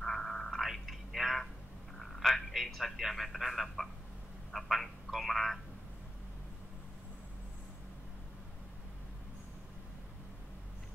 uh, ID-nya uh, eh inside diameternya 8 8, koma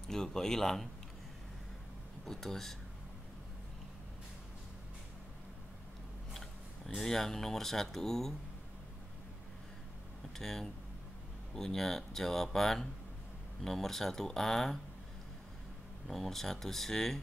Duh, kok hilang? Putus. Ayo yang nomor satu. Ada yang punya jawaban. Nomor 1A nomor 1C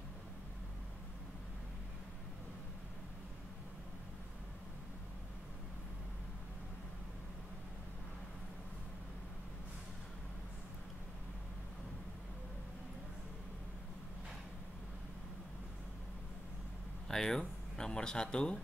Ayo, nomor satu.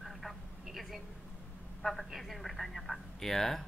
Pak izin, Bapak izin bertanya Pak. Ya,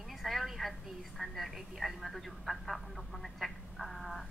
Ini saya lihat di standar EDA 574 Pak untuk mengecek eh,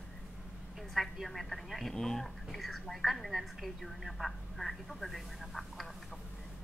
inside diameternya itu Mm-mm. disesuaikan dengan schedule-nya Pak. Nah itu bagaimana Pak kalau untuk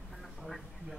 menentukannya?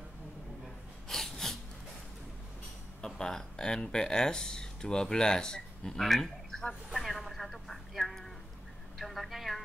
apa? NPS 12. Mm-mm. Pak bukan yang nomor satu Pak, yang contohnya yang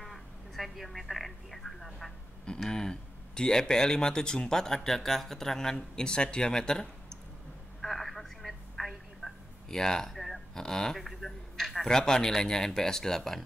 inside diameter NPS 8. Mm-mm. Di EPL 574 adakah keterangan inside diameter? Eh, approximate ID Pak. Ya. Dalam Heeh. dan juga menggunakan. Berapa nilainya NPS 8?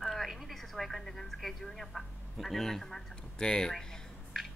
Eh, ini disesuaikan dengan schedule-nya Pak. Ada macam-macam Oke. nilainya.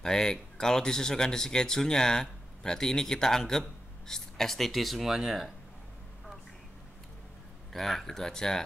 Baik, kalau disesuaikan di schedule-nya, berarti ini kita anggap STD semuanya. Oke. Udah, gitu aja.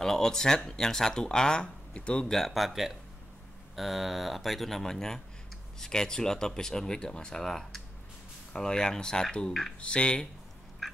Kalau outset yang 1A itu nggak pakai eh, apa itu namanya? schedule atau based on week nggak masalah. Kalau yang 1C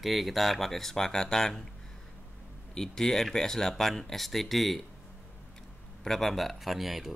oke kita pakai kesepakatan ID NPS 8 STD. Berapa Mbak Fania itu?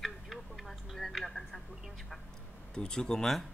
7,981 inch Pak. 7, 9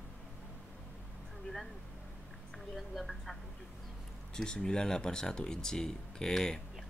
981 inch. 7981 inci. Oke. Ya.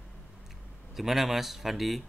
Gimana Mas Fandi?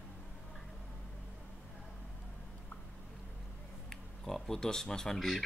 Kok putus Mas Fandi?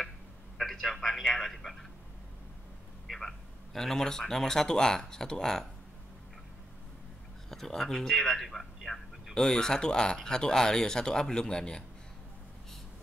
tadi jawabannya tadi pak Oke pak Yang nomor nomor 1A, 1A. 1A belum. C tadi pak yang tujuh Oh iya 1A, 1A, iya 1A belum kan ya?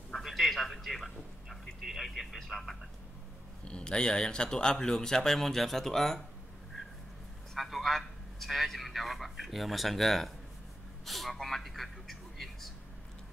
satu C satu C pak yang di 8 tadi Hmm, Nah ya, yang 1A belum. Siapa yang mau jawab 1A? Satu A saya izin menjawab Pak. Ya Mas Angga. 2,37 inch.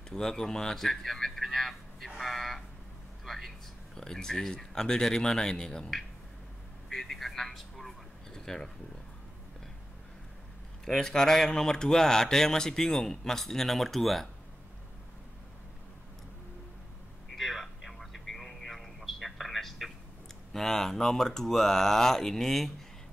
2,3 Saya diameternya pipa 2 inch. inci. Ambil dari mana ini kamu? B3610 Pak. Tiga puluh. Oke, sekarang yang nomor 2 Ada yang masih bingung Maksudnya nomor 2 Oke pak yang masih bingung yang maksudnya furnace tube Nah nomor 2 Ini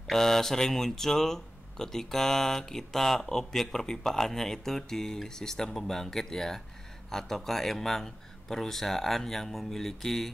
eh, sering muncul Ketika kita objek perpipaannya itu di sistem pembangkit ya Ataukah emang perusahaan yang memiliki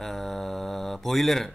eh, boiler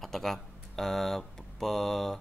Ataukah eh, pe-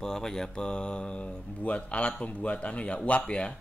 pe- apa ya pembuat alat pembuat anu ya uap ya.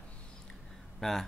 Nah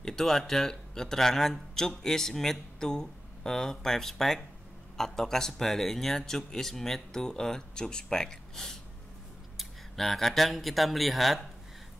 itu ada keterangan tube is made to a pipe spec ataukah sebaliknya tube is made to a tube spec. Nah kadang kita melihat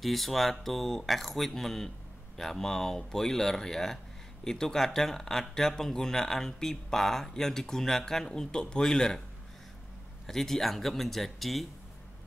di suatu equipment ya mau boiler ya itu kadang ada penggunaan pipa yang digunakan untuk boiler jadi dianggap menjadi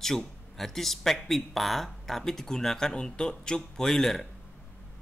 tube. Jadi spek pipa tapi digunakan untuk tube boiler.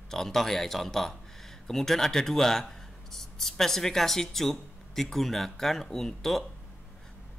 Contoh ya, contoh. Kemudian ada dua spesifikasi tube digunakan untuk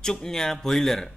tube-nya boiler.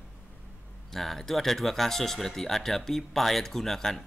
Nah, itu ada dua kasus berarti ada pipa yang digunakan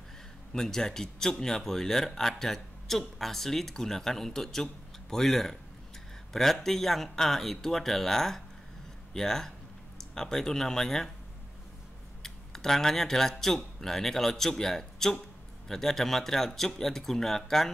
menjadi tube-nya boiler, ada tube asli digunakan untuk tube boiler. Berarti yang A itu adalah ya apa itu namanya? Keterangannya adalah cup. Nah ini kalau cup ya cup. Berarti ada material cup yang digunakan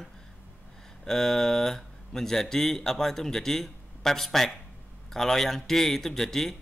eh, menjadi apa itu menjadi pipe spec kalau yang D itu menjadi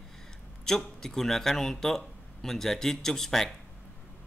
cup digunakan untuk menjadi cup spec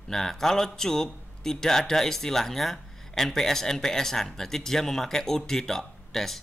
nah kalau cup tidak ada istilahnya NPS NPSan berarti dia memakai OD tok tes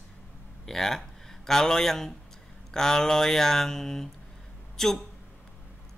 ya kalau yang kalau yang cup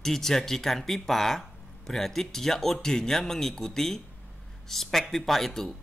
dijadikan pipa berarti dia OD-nya mengikuti spek pipa itu.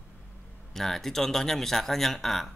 Nah, itu contohnya misalkan yang A.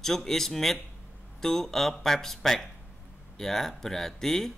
Tube is made to a pipe spec. Ya, berarti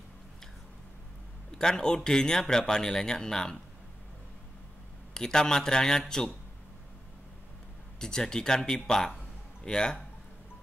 kan OD-nya berapa nilainya? 6. Kita materialnya cup. Dijadikan pipa, ya.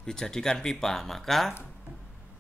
Dijadikan pipa, maka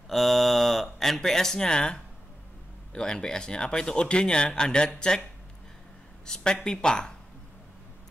eh, NPS-nya kok NPS-nya apa itu? OD-nya Anda cek spek pipa.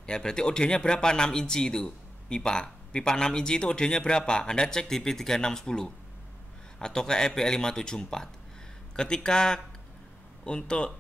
Ya berarti OD-nya berapa? 6 inci itu pipa. Pipa 6 inci itu OD-nya berapa? Anda cek di P3610 atau ke E EP574 ketika untuk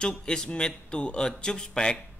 tube is made to a tube spec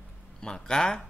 maka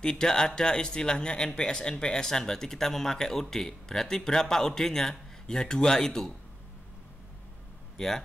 tidak ada istilahnya NPS NPSan berarti kita memakai OD berarti berapa OD-nya ya dua itu. Ya.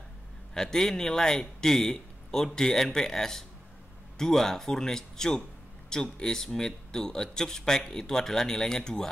Berarti nilai D OD NPS 2 furnace tube. Tube is made to a tube spec itu adalah nilainya 2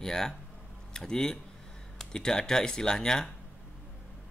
ya. Jadi tidak ada istilahnya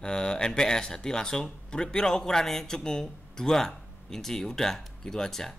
eh, NPS jadi langsung pir- piro ukurannya cupmu 2 inci udah gitu aja.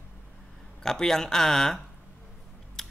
Tapi yang A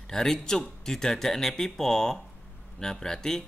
dari cup di dadakne pipo nah berarti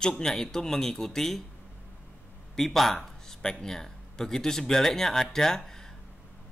cupnya itu mengikuti pipa speknya. Begitu sebaliknya ada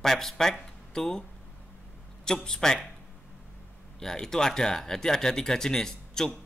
pipe spec to cup spec ya itu ada. Jadi ada tiga jenis cup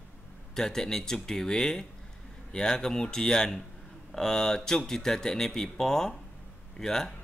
dadekne cup dewe ya kemudian eh, cup didadekne pipo ya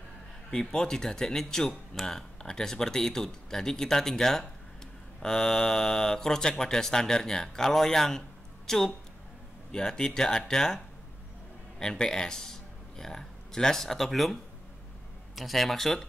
pipo didadekne cup. Nah ada seperti itu. Jadi kita tinggal eh, cross check pada standarnya. Kalau yang cup ya tidak ada NPS ya. Jelas atau belum yang saya maksud?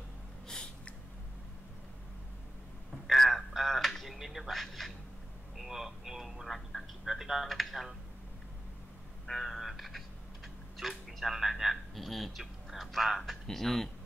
Ya eh, izin ini pak. Ngulangi lagi. Berarti kalau misal eh, cuk misal nanya Mm-mm. cuk berapa? Misal Mm-mm. dua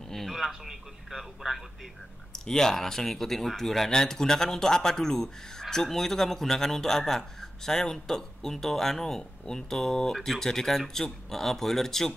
Mm-mm. itu langsung ikut ke ukuran Pak? Iya, langsung ngikutin ukuran. Nah, digunakan untuk apa dulu? Cupmu itu kamu gunakan untuk apa? Saya untuk untuk anu, untuk cup, dijadikan cup, eh, boiler cup.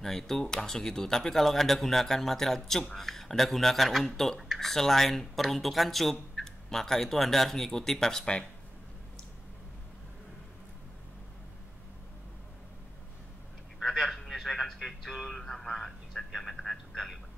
Nah, itu langsung gitu. Tapi kalau Anda gunakan material cup, Anda gunakan untuk selain peruntukan cup, maka itu Anda harus mengikuti pipe spec. berarti harus menyesuaikan schedule sama inset diameternya juga gitu Pak?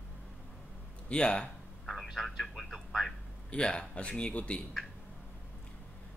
Iya, kalau misal cuk untuk pipe iya, harus mengikuti.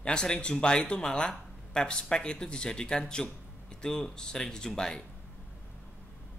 Yang sering jumpai itu malah pipe spec itu dijadikan cup. Itu sering dijumpai.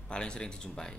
Paling sering dijumpai.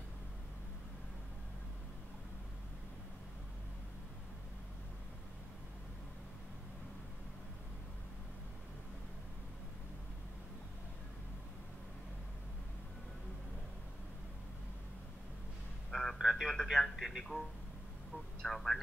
Eh, berarti untuk yang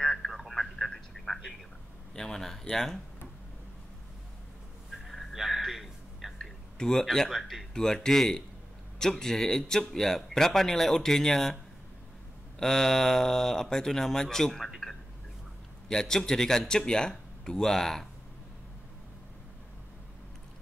Jawabannya 2,375 in gitu Pak. Yang mana? Yang yang D yang D dua Yang ya 2D. 2D. Cup dijadikan cup ya. Berapa nilai OD-nya? Eh apa itu nama cup? 2,375 Ya cup jadikan cup ya. Dua.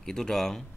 Gitu dong.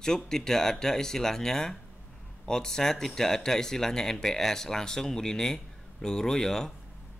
Cup tidak ada istilahnya outset tidak ada istilahnya NPS langsung bunine luru ya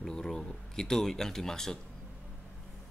luru gitu yang dimaksud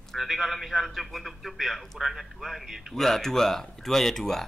berarti kalau misal cuk untuk cuk ya ukurannya dua gitu dua Iya ya. dua, dua ya dua.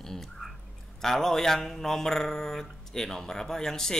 Mm. Kalau yang nomor eh nomor apa? Yang C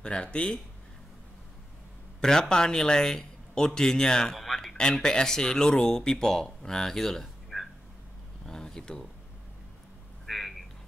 berarti berapa nilai OD-nya 2,375. NPSC loro pipo. Nah gitu loh. Ya. Nah gitu. Oke.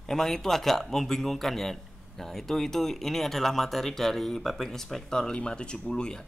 Emang itu agak membingungkan ya. Nah itu itu ini adalah materi dari Piping Inspector 570 ya.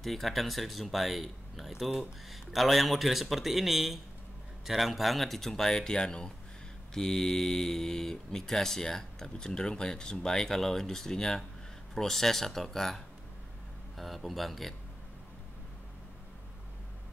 Jadi kadang sering dijumpai. Nah itu kalau yang model seperti ini jarang banget dijumpai di anu di migas ya. Tapi cenderung banyak dijumpai kalau industrinya proses ataukah eh, pembangkit.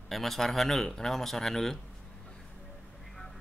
Eh Mas Farhanul, kenapa Mas Farhanul?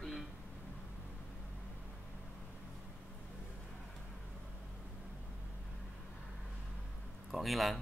di Kok ngilang?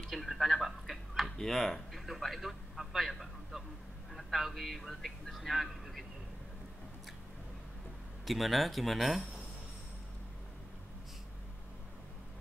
izin bertanya pak oke Iya. itu pak itu apa ya pak untuk mengetahui well thicknessnya gitu gitu Gimana? Gimana?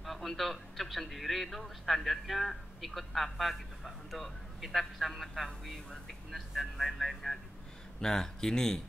Eh, untuk cup sendiri itu standarnya ikut apa gitu pak untuk kita bisa mengetahui well thickness dan lain-lainnya gitu Nah, gini.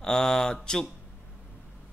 Eh cup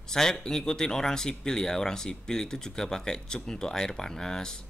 saya ngikutin orang sipil ya orang sipil itu juga pakai cup untuk air panas.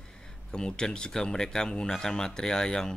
Kemudian juga mereka menggunakan material yang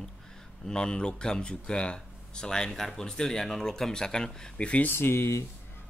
non logam juga. Selain karbon steel ya non logam misalkan PVC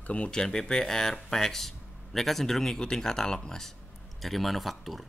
kemudian PPR, PEX mereka cenderung ngikutin katalog mas dari manufaktur.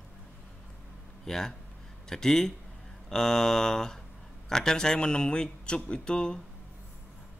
Ya. Jadi eh, kadang saya menemui cup itu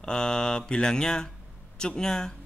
eh, bilangnya cupnya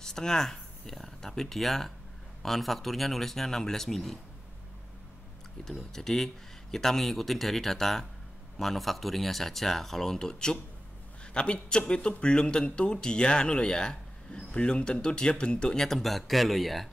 setengah ya tapi dia manufakturnya nulisnya 16 mili. Gitu loh. Jadi kita mengikuti dari data manufakturingnya saja. Kalau untuk cup tapi cup itu belum tentu dia anu loh ya belum tentu dia bentuknya tembaga loh ya.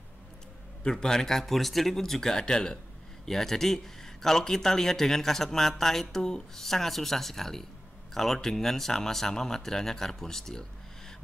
Berbahan karbon steel pun juga ada loh. Ya jadi kalau kita lihat dengan kasat mata itu sangat susah sekali. Kalau dengan sama-sama materialnya karbon steel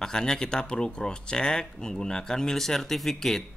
makanya kita perlu cross check menggunakan mil certificate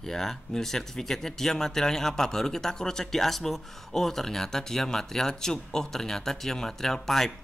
ya mil certificate-nya dia materialnya apa? Baru kita cross check di ASMO oh ternyata dia material tube oh ternyata dia material pipe.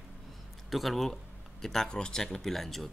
Itu kalau kita cross check lebih lanjut.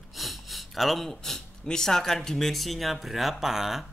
Kalau misalkan dimensinya berapa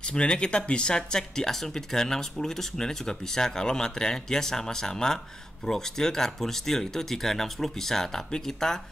sebenarnya kita bisa cek di Asun P3610 itu sebenarnya juga bisa. Kalau materialnya dia sama-sama Brock steel, carbon steel itu 3610 bisa tapi kita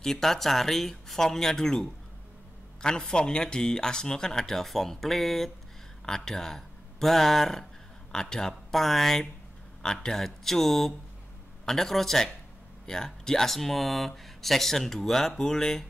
kita cari formnya dulu. Kan formnya di asmo kan ada form plate ada bar ada pipe ada tube. Anda cross check ya. Di asmo section 2 boleh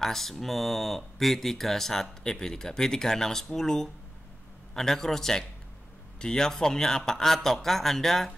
asmo B31 eh B3 B3610 Anda cross check dia formnya apa ataukah Anda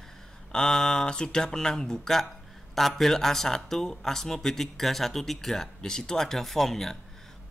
uh, sudah pernah membuka tabel A1 asmo B313 di situ ada formnya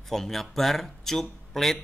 formnya bar, cup, plate,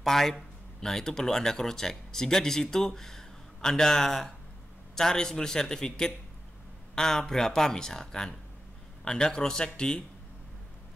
pipe. Nah, itu perlu Anda cross check. Sehingga di situ Anda cari single certificate A berapa misalkan. Anda cross check di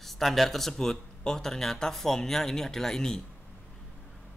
standar tersebut. Oh, ternyata formnya ini adalah ini.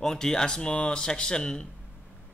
Wong di ASMO section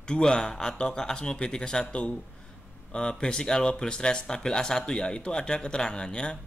2 atau ke ASMO B31 uh, basic allowable stress tabel A1 ya, itu ada keterangannya.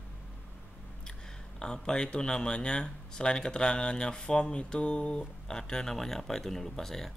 Apa itu namanya? Selain keterangannya form itu ada namanya apa itu? Lupa saya.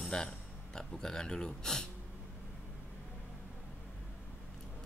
Bentar tak bukakan dulu.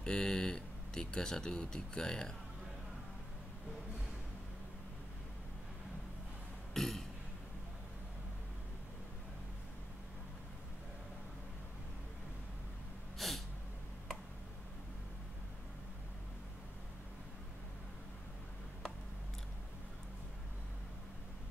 E 313 ya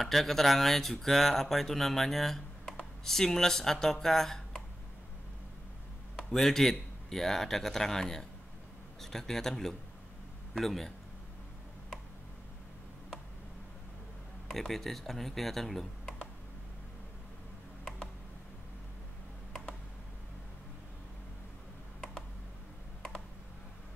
ada keterangannya juga apa itu namanya? Seamless ataukah welded ya ada keterangannya. Sudah kelihatan belum? Belum ya? PPT anu ini kelihatan belum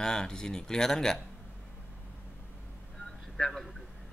Nah, di sini kelihatan nggak?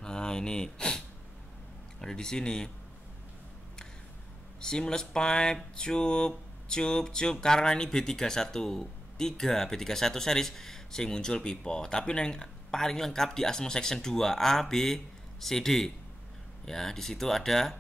Nah, ini ada di sini. Seamless pipe, tube, tube, tube karena ini B31 3 B31 series sing muncul pipo. Tapi yang paling lengkap di Asmo section 2 A, B, C, D. Ya, di situ ada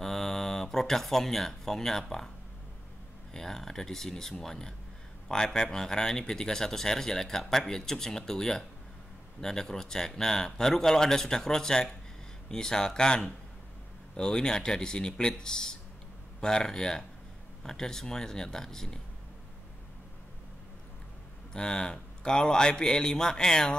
uh, produk formnya. Formnya apa? Ya, ada di sini semuanya pipe pipe nah karena ini B31 series ya agak pipe ya cup sing metu ya. Dan ada cross check. Nah baru kalau anda sudah cross check misalkan oh ini ada di sini plate bar ya. Ada di semuanya ternyata di sini. Nah kalau IPA5L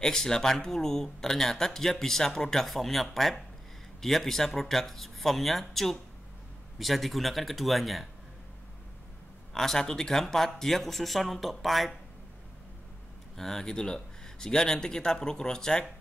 X80 ternyata dia bisa produk formnya pipe dia bisa produk formnya cup. Bisa digunakan keduanya A134 dia khususan untuk pipe. Nah gitu loh. Sehingga nanti kita perlu cross check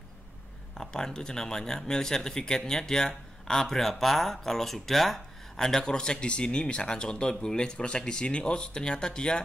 apa itu namanya mil sertifikatnya dia A berapa kalau sudah anda cross check di sini misalkan contoh boleh cross check di sini oh ternyata dia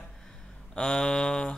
uh,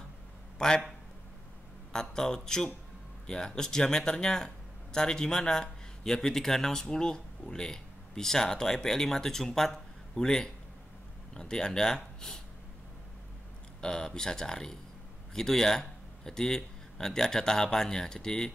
pipe atau tube ya. Terus diameternya cari di mana? Ya B3610 boleh. Bisa. Atau EPL574 boleh nanti anda uh, bisa cari. Begitu ya. Jadi nanti ada tahapannya. Jadi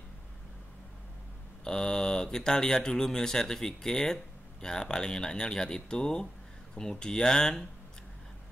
uh, kita lihat dulu mil certificate. Ya paling enaknya lihat itu. Kemudian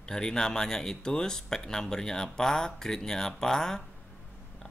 dari namanya itu spek numbernya apa grade-nya apa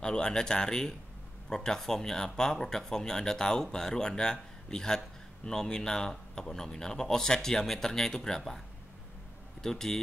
lalu anda cari produk formnya apa produk formnya anda tahu baru anda lihat nominal apa nominal apa offset diameternya itu berapa itu di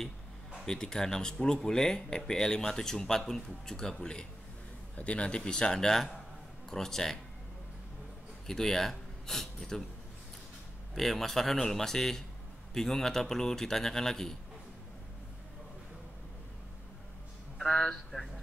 B3610 boleh EPL 574 pun juga boleh. Jadi nanti bisa anda cross check gitu ya. Itu. Ya Mas Farhanul masih bingung atau perlu ditanyakan lagi?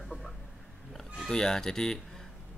Cukup pak. Nah, itu ya. Jadi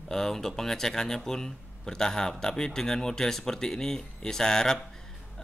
e, untuk pengecekannya pun bertahap. Tapi dengan model seperti ini ya saya harap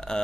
e,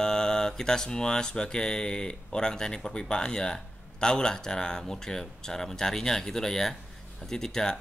kita semua sebagai orang teknik perpipaan ya tahulah cara model cara mencarinya gitu loh ya. Nanti tidak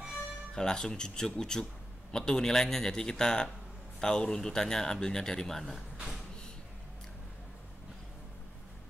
langsung jujuk-ujuk metu nilainya. Jadi kita tahu runtutannya ambilnya dari mana.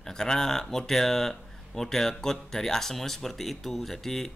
Nah karena model model code dari ASMO seperti itu. Jadi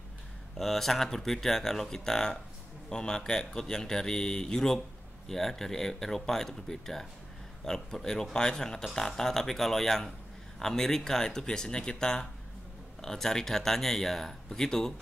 e, sangat berbeda kalau kita memakai code yang dari Europe ya dari e, Eropa itu berbeda Eropa itu sangat tertata tapi kalau yang Amerika itu biasanya kita e, cari datanya ya begitu.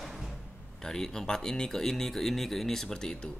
Dari tempat ini ke ini ke ini ke ini seperti itu.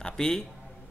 Tapi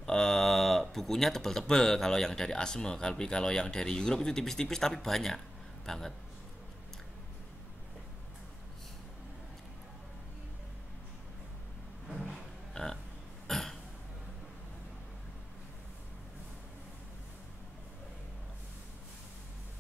uh, bukunya tebel-tebel kalau yang dari Asme tapi kalau yang dari Europe itu tipis-tipis tapi banyak banget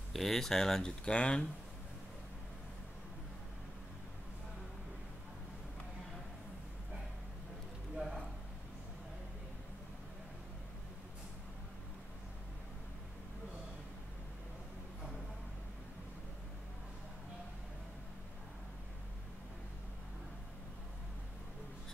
Oke, saya lanjutkan.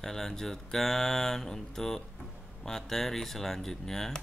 saya lanjutkan untuk materi selanjutnya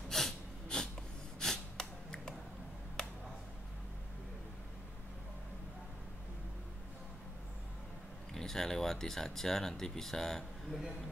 ini saya lewati saja nanti bisa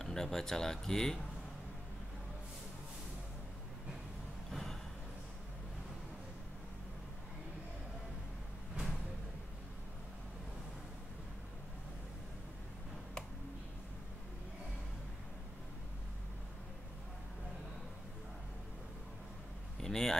anda baca lagi.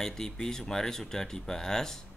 ITP Sumari sudah dibahas.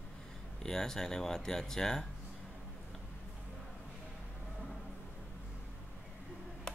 Ya saya lewati aja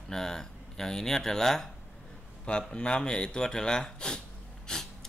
nah yang ini adalah bab 6 yaitu adalah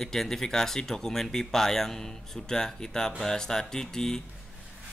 identifikasi dokumen pipa yang sudah kita bahas tadi di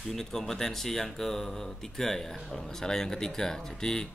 unit kompetensi yang ketiga ya kalau nggak salah yang ketiga. Jadi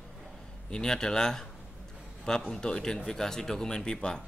ini adalah bab untuk identifikasi dokumen pipa.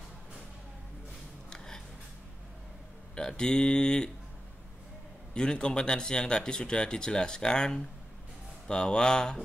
Nah, di unit kompetensi yang tadi sudah dijelaskan bahwa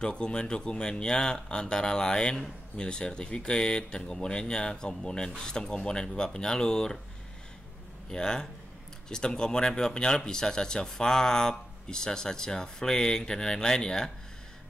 dokumen-dokumennya antara lain mil certificate dan komponennya komponen sistem komponen pipa penyalur ya sistem komponen pipa penyalur bisa saja valve bisa saja flank dan lain-lain ya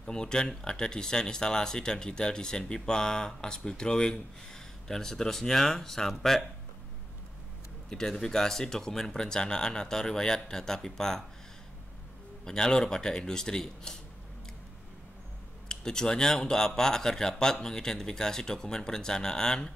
kemudian ada desain instalasi dan detail desain pipa aspect drawing dan seterusnya sampai identifikasi dokumen perencanaan atau riwayat data pipa penyalur pada industri. Tujuannya untuk apa? Agar dapat mengidentifikasi dokumen perencanaan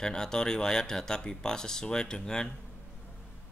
dan atau riwayat data pipa sesuai dengan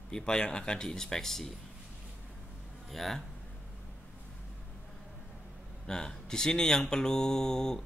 pipa yang akan diinspeksi. Ya. Nah, di sini yang perlu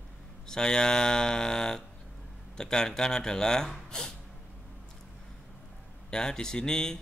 saya tekankan adalah ya di sini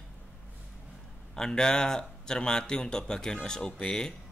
anda cermati untuk bagian SOP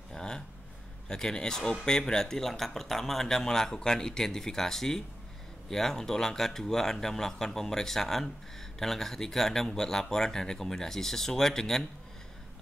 ya bagian SOP berarti langkah pertama Anda melakukan identifikasi ya. Untuk langkah dua Anda melakukan pemeriksaan. Dan langkah ketiga Anda membuat laporan dan rekomendasi. Sesuai dengan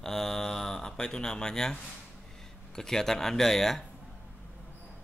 eh, apa itu namanya kegiatan Anda ya.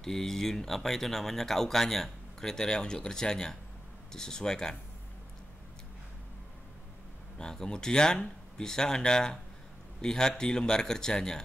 Di apa itu namanya KUK-nya kriteria unjuk kerjanya. Disesuaikan. Nah, kemudian bisa Anda lihat di lembar kerjanya.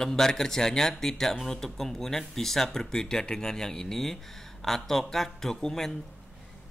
Lembar kerjanya tidak menutup kemungkinan bisa berbeda dengan yang ini ataukah dokumen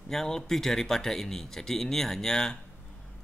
yang lebih daripada ini. Jadi ini hanya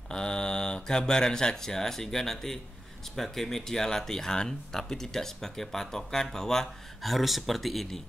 uh, gambaran saja sehingga nanti sebagai media latihan tapi tidak sebagai patokan bahwa harus seperti ini.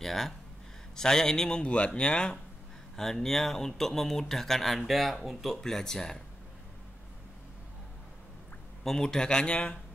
Ya. Saya ini membuatnya hanya untuk memudahkan Anda untuk belajar. Memudahkannya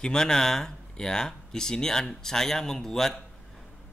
gimana? Ya, di sini saya membuat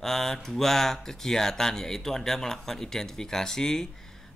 uh, dua kegiatan yaitu Anda melakukan identifikasi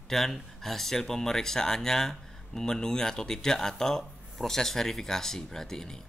dan hasil pemeriksaannya memenuhi atau tidak atau proses verifikasi berarti ini.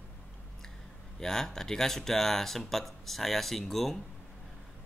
Ya, tadi kan sudah sempat saya singgung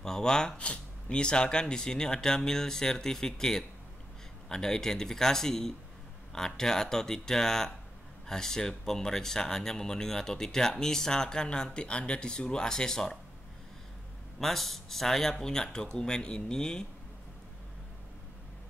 bahwa misalkan di sini ada mil certificate anda identifikasi ada atau tidak hasil pemeriksaannya memenuhi atau tidak. Misalkan nanti anda disuruh asesor. Mas saya punya dokumen ini.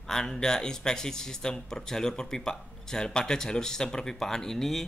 Anda inspeksi sistem per, jalur perpipa jal, pada jalur sistem perpipaan ini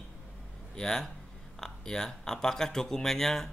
ya ya apakah dokumennya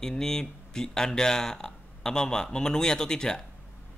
ini bi, anda apa mbak memenuhi atau tidak?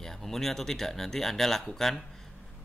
Ya memenuhi atau tidak. Nanti anda lakukan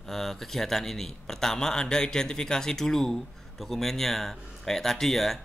e, kegiatan ini. Pertama anda identifikasi dulu dokumennya. Kayak tadi ya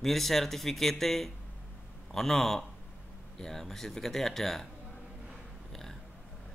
mir sertifikate ono. Ya sertifikate ada. Ya.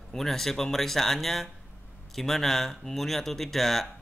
Kemudian hasil pemeriksaannya gimana? Memenuhi atau tidak?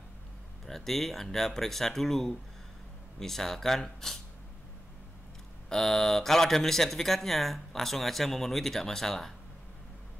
Berarti anda periksa dulu. Misalkan e, kalau ada milik sertifikatnya langsung aja memenuhi tidak masalah.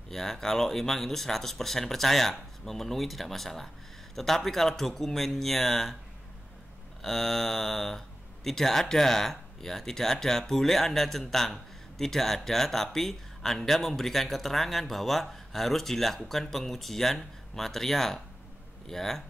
Ya kalau emang itu 100% percaya memenuhi tidak masalah. Tetapi kalau dokumennya e, tidak ada ya tidak ada boleh anda centang tidak ada tapi anda memberikan keterangan bahwa harus dilakukan pengujian material ya.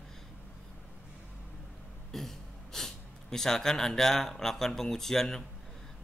Misalkan anda melakukan pengujian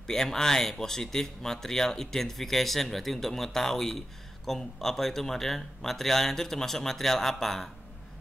PMI positif material identification berarti untuk mengetahui kom, apa itu material materialnya itu termasuk material apa?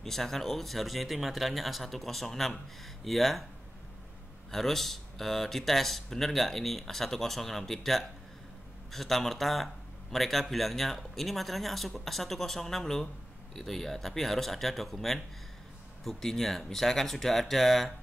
Misalkan oh seharusnya itu materialnya A106 ya harus e, dites. Bener nggak ini A106 tidak. Serta merta mereka bilangnya ini materialnya A106 loh. Gitu ya. Tapi harus ada dokumen buktinya. Misalkan sudah ada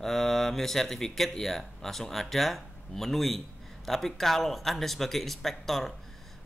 e, mil sertifikat ya langsung ada memenuhi. Tapi kalau Anda sebagai inspektor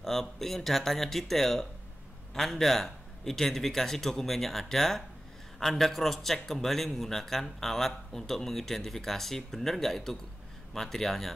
e, ingin datanya detail, Anda identifikasi dokumennya ada, Anda cross check kembali menggunakan alat untuk mengidentifikasi benar nggak itu materialnya.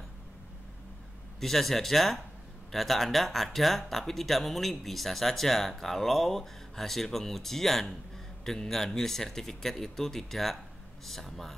Bisa saja data Anda ada tapi tidak memenuhi, bisa saja kalau hasil pengujian dengan mil sertifikat itu tidak sama.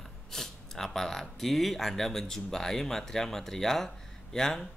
Apalagi Anda menjumpai material-material yang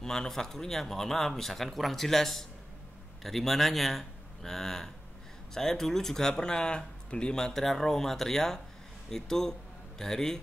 manufakturnya? Mohon maaf misalkan kurang jelas. Dari mananya? Nah saya dulu juga pernah beli material raw material itu dari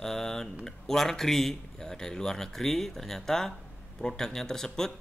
uh, luar negeri. Ya dari luar negeri ternyata produknya tersebut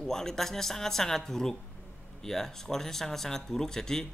kualitasnya sangat-sangat buruk. Ya kualitasnya sangat-sangat buruk jadi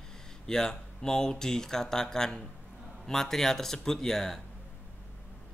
ya mau dikatakan material tersebut ya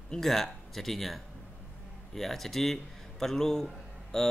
enggak jadinya. Ya jadi perlu e,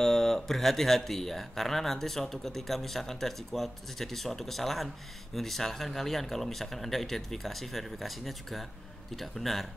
berhati-hati ya. Karena nanti suatu ketika misalkan terjadi suatu kesalahan yang disalahkan kalian. Kalau misalkan anda identifikasi verifikasinya juga tidak benar.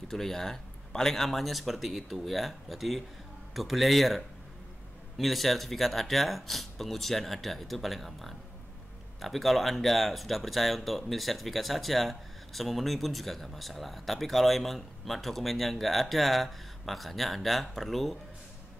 Gitu loh ya. Paling amannya seperti itu ya. Jadi double layer. Milik sertifikat ada pengujian ada. Itu paling aman. Tapi kalau Anda sudah percaya untuk milik sertifikat saja, semua memenuhi pun juga nggak masalah. Tapi kalau emang dokumennya nggak ada, makanya Anda perlu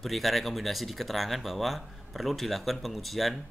berikan rekomendasi di keterangan bahwa perlu dilakukan pengujian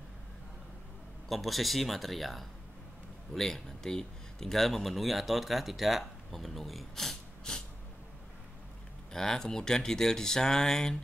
komposisi material. Boleh nanti tinggal memenuhi ataukah tidak memenuhi. Ya, kemudian detail desain,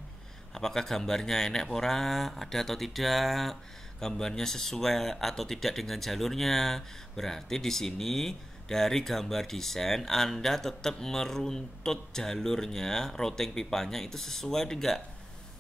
apakah gambarnya enak pora, ada atau tidak gambarnya sesuai atau tidak dengan jalurnya. Berarti di sini dari gambar desain Anda tetap meruntut jalurnya, routing pipanya itu sesuai tidak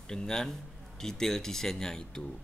dengan detail desainnya itu.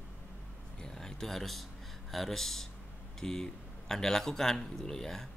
Ya, itu harus harus di Anda lakukan gitu loh ya.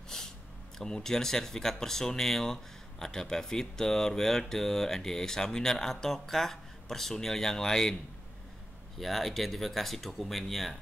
kemudian sertifikat personil ada fitter, welder, ND examiner ataukah personil yang lain ya identifikasi dokumennya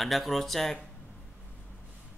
Anda cross check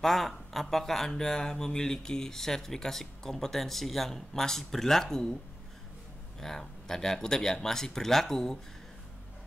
Pak apakah Anda memiliki sertifikasi kompetensi yang masih berlaku? Ya tanda kutip ya masih berlaku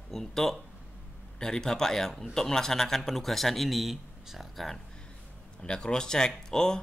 untuk dari Bapak ya untuk melaksanakan penugasan ini. Misalkan Anda cross check oh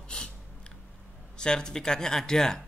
sertifikatnya ada.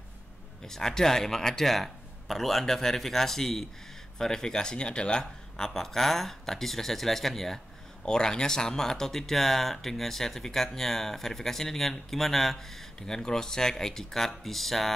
Yes, ada emang ada. Perlu anda verifikasi. Verifikasinya adalah apakah tadi sudah saya jelaskan ya orangnya sama atau tidak dengan sertifikatnya. Verifikasinya dengan gimana? Dengan cross check ID card bisa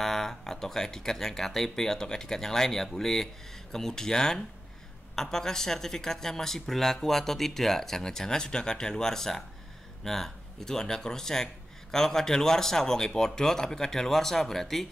atau ke ID card yang KTP atau ke ID card yang lain ya boleh. Kemudian apakah sertifikatnya masih berlaku atau tidak? Jangan-jangan sudah kadaluarsa. Nah itu anda cross check. Kalau kadaluarsa wonge podo tapi kadaluarsa berarti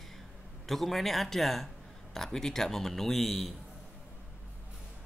dokumennya ada tapi tidak memenuhi.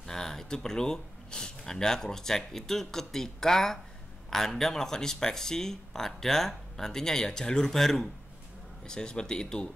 Nah, itu perlu Anda cross check. Itu ketika Anda melakukan inspeksi pada nantinya ya jalur baru. Biasanya seperti itu.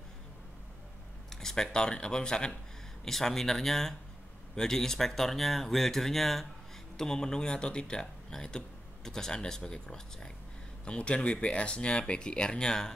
Inspektor apa misalkan examinernya, welding inspektornya, weldernya itu memenuhi atau tidak. Nah, itu tugas Anda sebagai cross check kemudian WPS-nya, PGR-nya.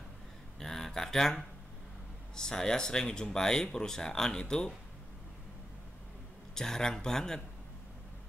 Nah, kadang saya sering menjumpai perusahaan itu jarang banget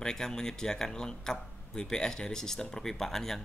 mereka menyediakan lengkap WPS dari sistem perpipaan yang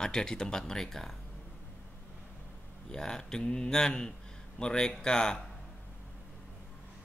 ada di tempat mereka. Ya, dengan mereka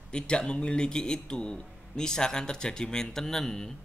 tidak memiliki itu, misalkan terjadi maintenance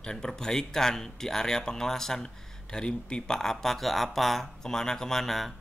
dan perbaikan di area pengelasan dari pipa apa ke apa ke mana-kemana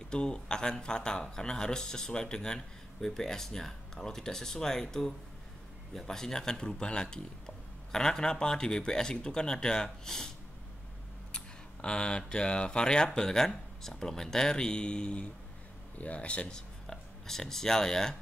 itu akan fatal karena harus sesuai dengan WPS-nya kalau tidak sesuai itu ya pastinya akan berubah lagi. Karena kenapa? Di WPS itu kan ada ada variabel kan? Supplementary ya esens esensial ya.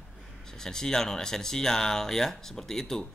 Esensial non esensial ya seperti itu.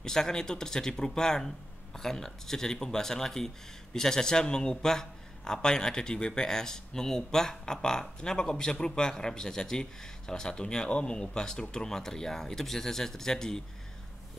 Misalkan itu terjadi perubahan akan terjadi pembahasan lagi. Bisa saja mengubah apa yang ada di WPS mengubah apa? Kenapa kok bisa berubah? Karena bisa jadi salah satunya oh mengubah struktur material. Itu bisa saja terjadi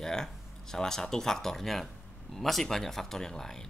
ya. Salah satu faktornya. Masih banyak faktor yang lain.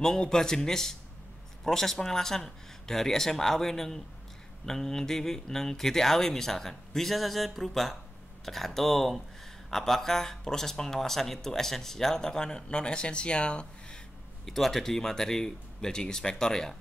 Mengubah jenis proses pengelasan dari SMAW neng neng TV neng GTAW misalkan. Bisa saja berubah. Tergantung. Apakah proses pengelasan itu esensial atau non esensial itu ada di materi building inspector ya.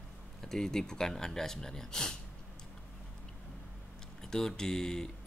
Itu bukan anda sebenarnya itu di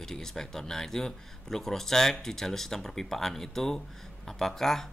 building inspector. Nah itu perlu cross check di jalur sistem perpipaan itu apakah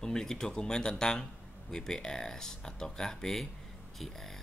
memiliki dokumen tentang WPS ataukah PGR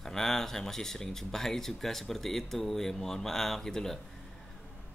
karena saya masih sering jumpai juga seperti itu ya mohon maaf gitu loh.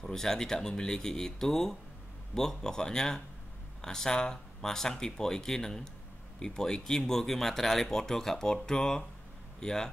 Perusahaan tidak memiliki itu boh pokoknya asal masang pipo iki neng pipo iki mbok iki materiale podo gak podo ya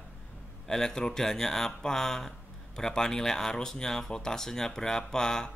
elektrodanya apa berapa nilai arusnya voltasenya berapa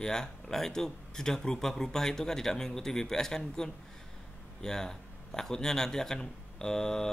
ya. Lah itu sudah berubah-berubah itu kan tidak mengikuti BPS kan pun ya takutnya nanti akan e,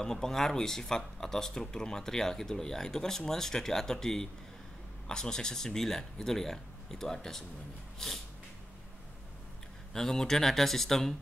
mempengaruhi sifat atau struktur material gitu loh ya. Itu kan semuanya sudah diatur di ASMO seksi 9 gitu loh ya. Itu ada semuanya. Nah kemudian ada sistem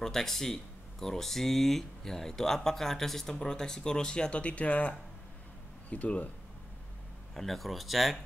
proteksi korosi. Ya itu apakah ada sistem proteksi korosi atau tidak? Gitu loh anda cross check.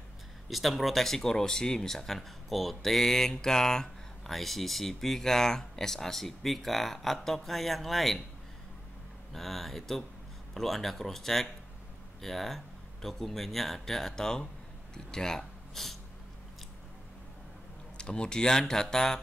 Sistem proteksi korosi misalkan coating kah ICCP kah SACP kah ataukah yang lain? Nah itu perlu anda cross check ya. Dokumennya ada atau tidak. Kemudian data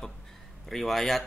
riwayat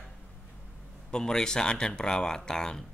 pemeriksaan dan perawatan.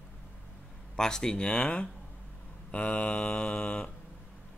Pastinya eh,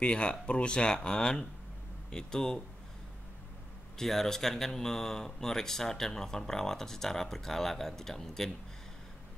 pihak perusahaan itu diharuskan kan memeriksa dan melakukan perawatan secara berkala kan. Tidak mungkin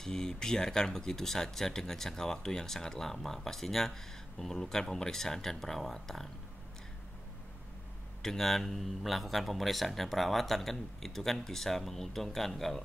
dibiarkan begitu saja dengan jangka waktu yang sangat lama. Pastinya memerlukan pemeriksaan dan perawatan. Dengan melakukan pemeriksaan dan perawatan kan itu kan bisa menguntungkan kalau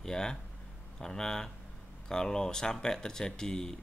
ya. Karena kalau sampai terjadi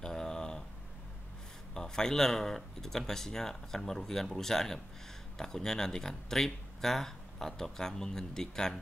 uh, uh, filer itu kan pastinya akan merugikan perusahaan kan? Takutnya nanti kan trip kah ataukah menghentikan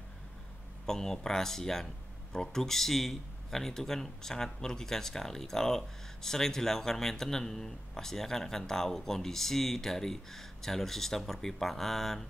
pengoperasian produksi kan itu kan sangat merugikan sekali. Kalau sering dilakukan maintenance pastinya kan akan tahu kondisi dari jalur sistem perpipaan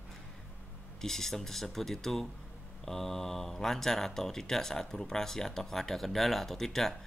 di sistem tersebut itu e, lancar atau tidak saat beroperasi atau ada kendala atau tidak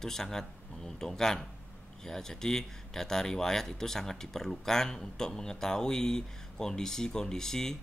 itu sangat menguntungkan ya jadi data riwayat itu sangat diperlukan untuk mengetahui kondisi-kondisi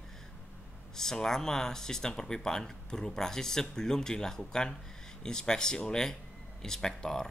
selama sistem perpipaan beroperasi sebelum dilakukan inspeksi oleh inspektor.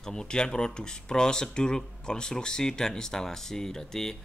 Kemudian produk, prosedur konstruksi dan instalasi, berarti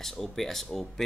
SOP SOP,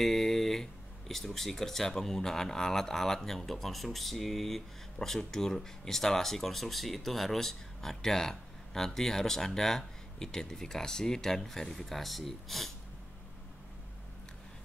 instruksi kerja penggunaan alat-alatnya untuk konstruksi, prosedur instalasi konstruksi itu harus ada. Nanti harus Anda identifikasi dan verifikasi.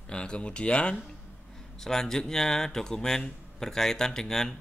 Nah, kemudian selanjutnya dokumen berkaitan dengan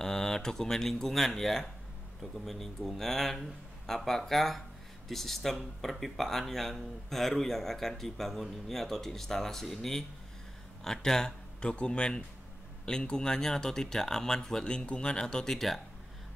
Eh, dokumen lingkungan ya. Dokumen lingkungan apakah di sistem perpipaan yang baru yang akan dibangun ini atau diinstalasi ini ada dokumen lingkungannya atau tidak? Aman buat lingkungan atau tidak?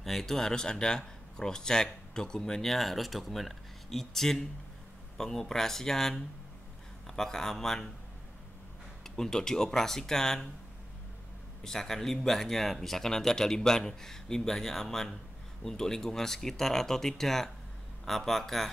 Nah itu harus anda cross check dokumennya harus dokumen izin pengoperasian apakah aman untuk dioperasikan. Misalkan limbahnya misalkan nanti ada limbah limbahnya aman untuk lingkungan sekitar atau tidak. Apakah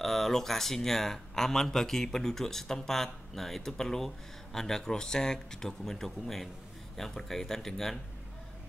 e, lokasinya aman bagi penduduk setempat. Nah itu perlu anda cross check di dokumen-dokumen yang berkaitan dengan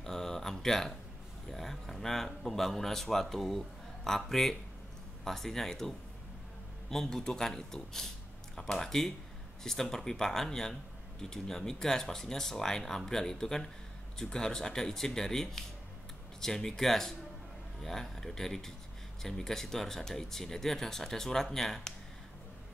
e, AMDAL ya. Karena pembangunan suatu pabrik pastinya itu membutuhkan itu. Apalagi sistem perpipaan yang di dunia migas pastinya selain AMDAL itu kan juga harus ada izin dari Dijen Migas. Ya ada dari Dijen Migas itu harus ada izin. Itu ada ada suratnya.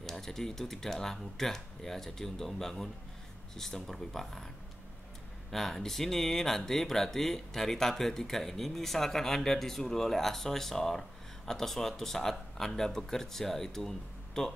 Ya jadi itu tidaklah mudah ya jadi untuk membangun sistem perpipaan. Nah di sini nanti berarti dari tabel 3 ini misalkan anda disuruh oleh asesor atau suatu saat anda bekerja itu untuk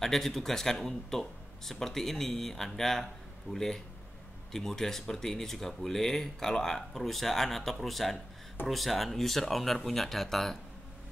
anda ditugaskan untuk seperti ini Anda boleh di model seperti ini juga boleh. Kalau perusahaan atau perusahaan perusahaan user owner punya data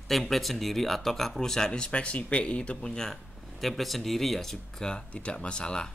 template sendiri ataukah perusahaan inspeksi PI itu punya template sendiri ya juga tidak masalah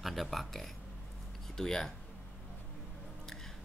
Anda pakai. Gitu ya.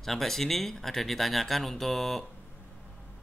Sampai sini ada yang ditanyakan untuk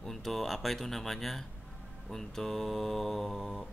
untuk apa itu namanya untuk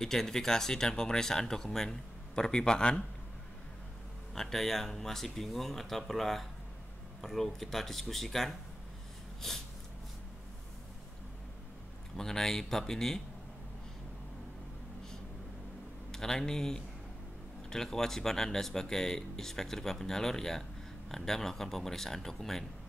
identifikasi dan pemeriksaan dokumen perpipaan ada yang masih bingung atau perlu perlu kita diskusikan mengenai bab ini karena ini adalah kewajiban Anda sebagai inspektur pipa penyalur ya Anda melakukan pemeriksaan dokumen.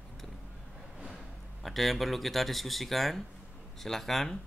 Ada yang perlu kita diskusikan? Silahkan.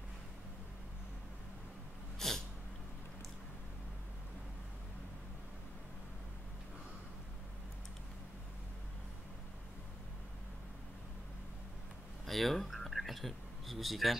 Ayo ada diskusikan.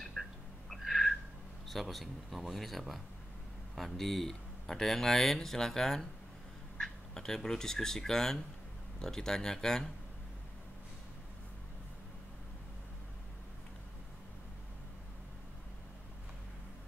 Siapa sih ngomong ini? Siapa? Andi ada yang lain? Silahkan. Ada yang perlu diskusikan atau ditanyakan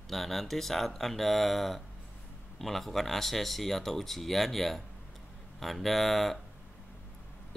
Nah, nanti saat Anda melakukan asesi atau ujian ya Anda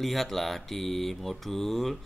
lihatlah di modul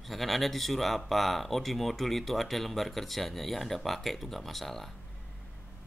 misalkan anda disuruh apa oh di modul itu ada lembar kerjanya ya anda pakai itu nggak masalah.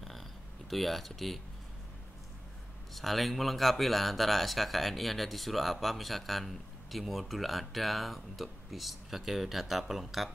Nah itu ya jadi saling melengkapi lah antara SKKNI anda disuruh apa misalkan di modul ada untuk sebagai data pelengkap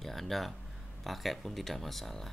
ya anda pakai pun tidak masalah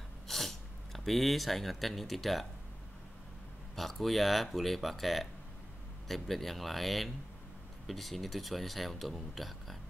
tapi saya ingatkan ini tidak baku ya boleh pakai template yang lain tapi di sini tujuannya saya untuk memudahkan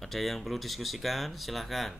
Ada yang perlu diskusikan? Silahkan.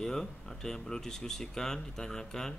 Yo, ada yang perlu diskusikan, ditanyakan?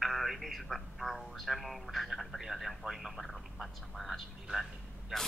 Eh, ini Pak, mau saya mau menanyakan perihal yang poin nomor 4 sama 9 nih, yang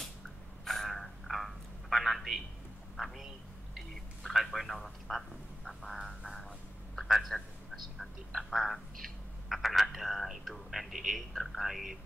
eh, apa nanti kami di terkait poin nomor 4 apa eh, terkait sertifikasi nanti apa akan ada itu NDE terkait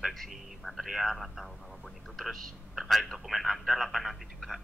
inspeksi material atau apa pun itu terus terkait dokumen AMDAL apa nanti juga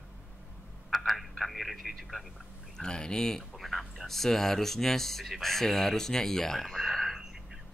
akan kami review juga nih Pak Nah, ini seharusnya ya. seharusnya iya.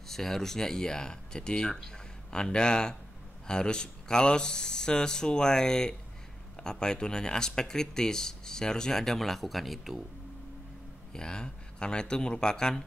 Seharusnya iya. Jadi Seharusnya. Anda harus kalau sesuai apa itu nanya aspek kritis, seharusnya Anda melakukan itu. Ya, karena itu merupakan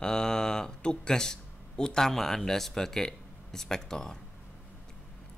eh, tugas utama Anda sebagai inspektor.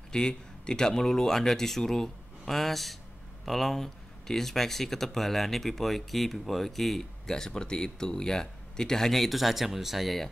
Jadi tidak melulu Anda disuruh, "Mas, tolong diinspeksi ketebalannya pipo iki, pipo iki." Enggak seperti itu ya. Tidak hanya itu saja menurut saya ya.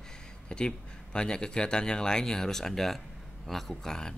Jadi banyak kegiatan yang lain yang harus Anda lakukan.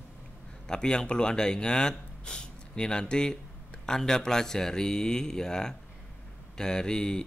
Tapi yang perlu Anda ingat ini nanti Anda pelajari ya dari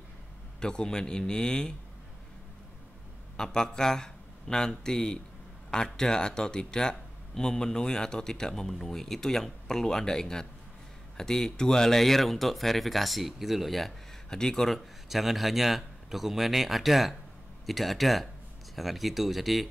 dokumen ini apakah nanti ada atau tidak memenuhi atau tidak memenuhi. Itu yang perlu anda ingat. Jadi dua layer untuk verifikasi gitu loh ya. Jadi kor- jangan hanya dokumennya ada tidak ada. Jangan gitu. Jadi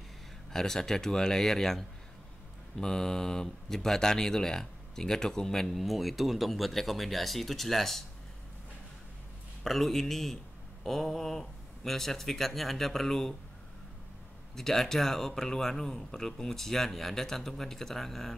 harus ada dua layer yang menjembatani itu loh ya. Sehingga dokumenmu itu untuk membuat rekomendasi itu jelas. Perlu ini. Oh mail sertifikatnya anda perlu tidak ada oh perlu anu perlu pengujian. Ya anda cantumkan di keterangan.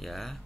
Ya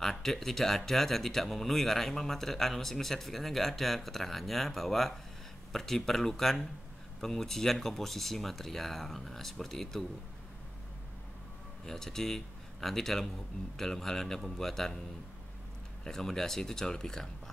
ada tidak ada dan tidak memenuhi karena emang materi anu sertifikatnya nggak ada. Keterangannya bahwa per- diperlukan pengujian komposisi material. Nah seperti itu. Ya jadi nanti dalam dalam hal anda pembuatan rekomendasi itu jauh lebih gampang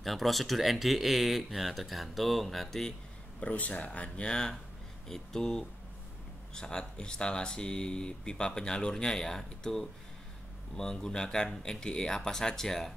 yang prosedur NDE ya tergantung nanti perusahaannya itu saat instalasi pipa penyalurnya ya itu menggunakan NDE apa saja.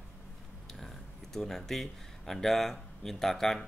Nah, itu nanti anda mintakan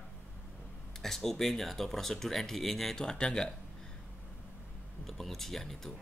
SOP-nya atau prosedur NDE-nya itu ada nggak untuk pengujian itu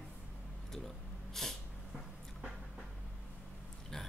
loh nah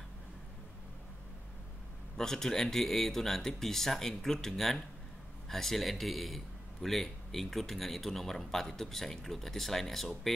prosedur NDE itu nanti bisa include dengan hasil NDE boleh include dengan itu nomor 4 itu bisa include. Jadi selain SOP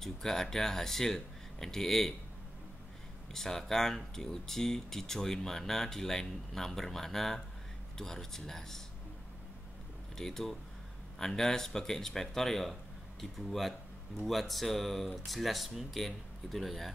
juga ada hasil NDE misalkan diuji di join mana di line number mana itu harus jelas. Jadi itu anda sebagai inspektor ya dibuat buat sejelas mungkin gitu loh ya.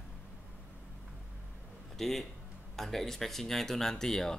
Jadi anda inspeksinya itu nanti ya.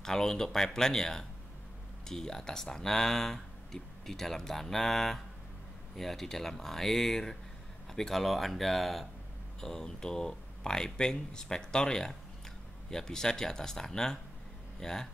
Kalau untuk pipeline ya di atas tanah di, di dalam tanah ya di dalam air. Tapi kalau anda e, untuk piping inspektor ya ya bisa di atas tanah ya.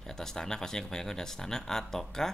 Di atas tanah pastinya kebanyakan di atas tanah ataukah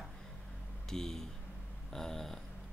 di e,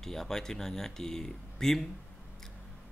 di apa itu namanya di beam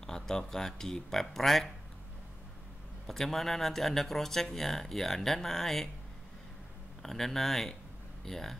ataukah di pipe rack bagaimana nanti anda cross checknya ya anda naik. Anda naik ya.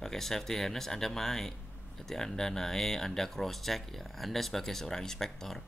Pakai safety harness anda naik. Jadi anda naik anda cross check ya. Anda sebagai seorang inspektor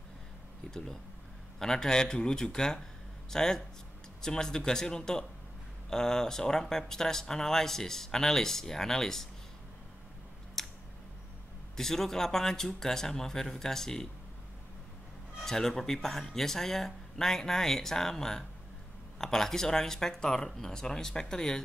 gitu loh. Karena daya dulu juga saya cuma ditugaskan untuk uh, seorang pipe stress analysis analis ya analis. Disuruh ke lapangan juga sama verifikasi jalur perpipaan ya saya naik-naik sama. Apalagi seorang inspektor. Nah seorang inspektor ya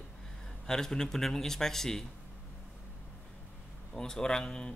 harus benar-benar menginspeksi. Wong seorang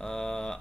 eh,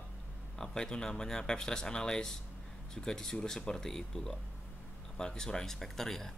apa itu namanya pipe stress analysis juga disuruh seperti itu kok. Apalagi seorang inspektor ya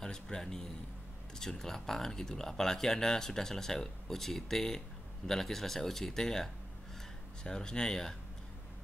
harus berani terjun ke lapangan gitu loh. Apalagi anda sudah selesai OJT bentar lagi selesai OJT ya. Seharusnya ya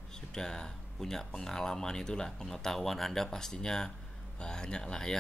sudah punya pengalaman itulah pengetahuan anda pastinya banyak lah ya.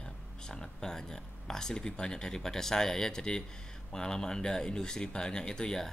Ya sangat banyak. Pasti lebih banyak daripada saya ya. Jadi pengalaman anda industri banyak itu ya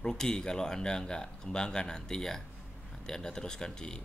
rugi kalau anda nggak kembangkan nanti ya. Nanti anda teruskan di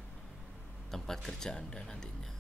tempat kerja anda nantinya.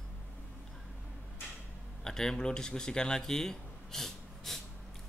Ada yang perlu diskusikan lagi?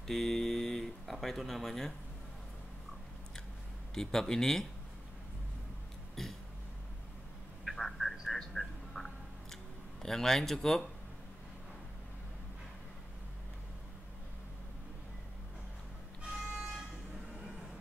Di apa itu namanya? Di bab ini Ya, Pak, dari saya sudah cukup, Pak. Yang lain cukup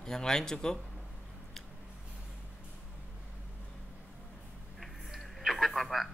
yang lain cukup Cukup, Bapak.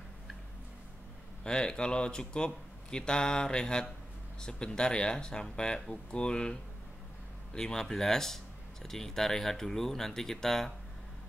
Baik, kalau cukup kita rehat sebentar ya sampai pukul 15. Jadi kita rehat dulu, nanti kita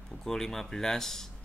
pukul 15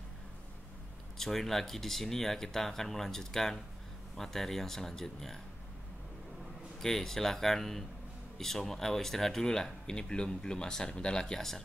join lagi di sini ya. Kita akan melanjutkan materi yang selanjutnya. Oke, silahkan iso eh, istirahat dulu lah. Ini belum belum asar, bentar lagi asar.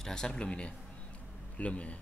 Sudah asar belum ini ya? Belum ya.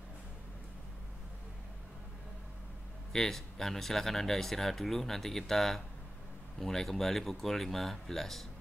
Oke, anu silakan Anda istirahat dulu. Nanti kita mulai kembali pukul 15.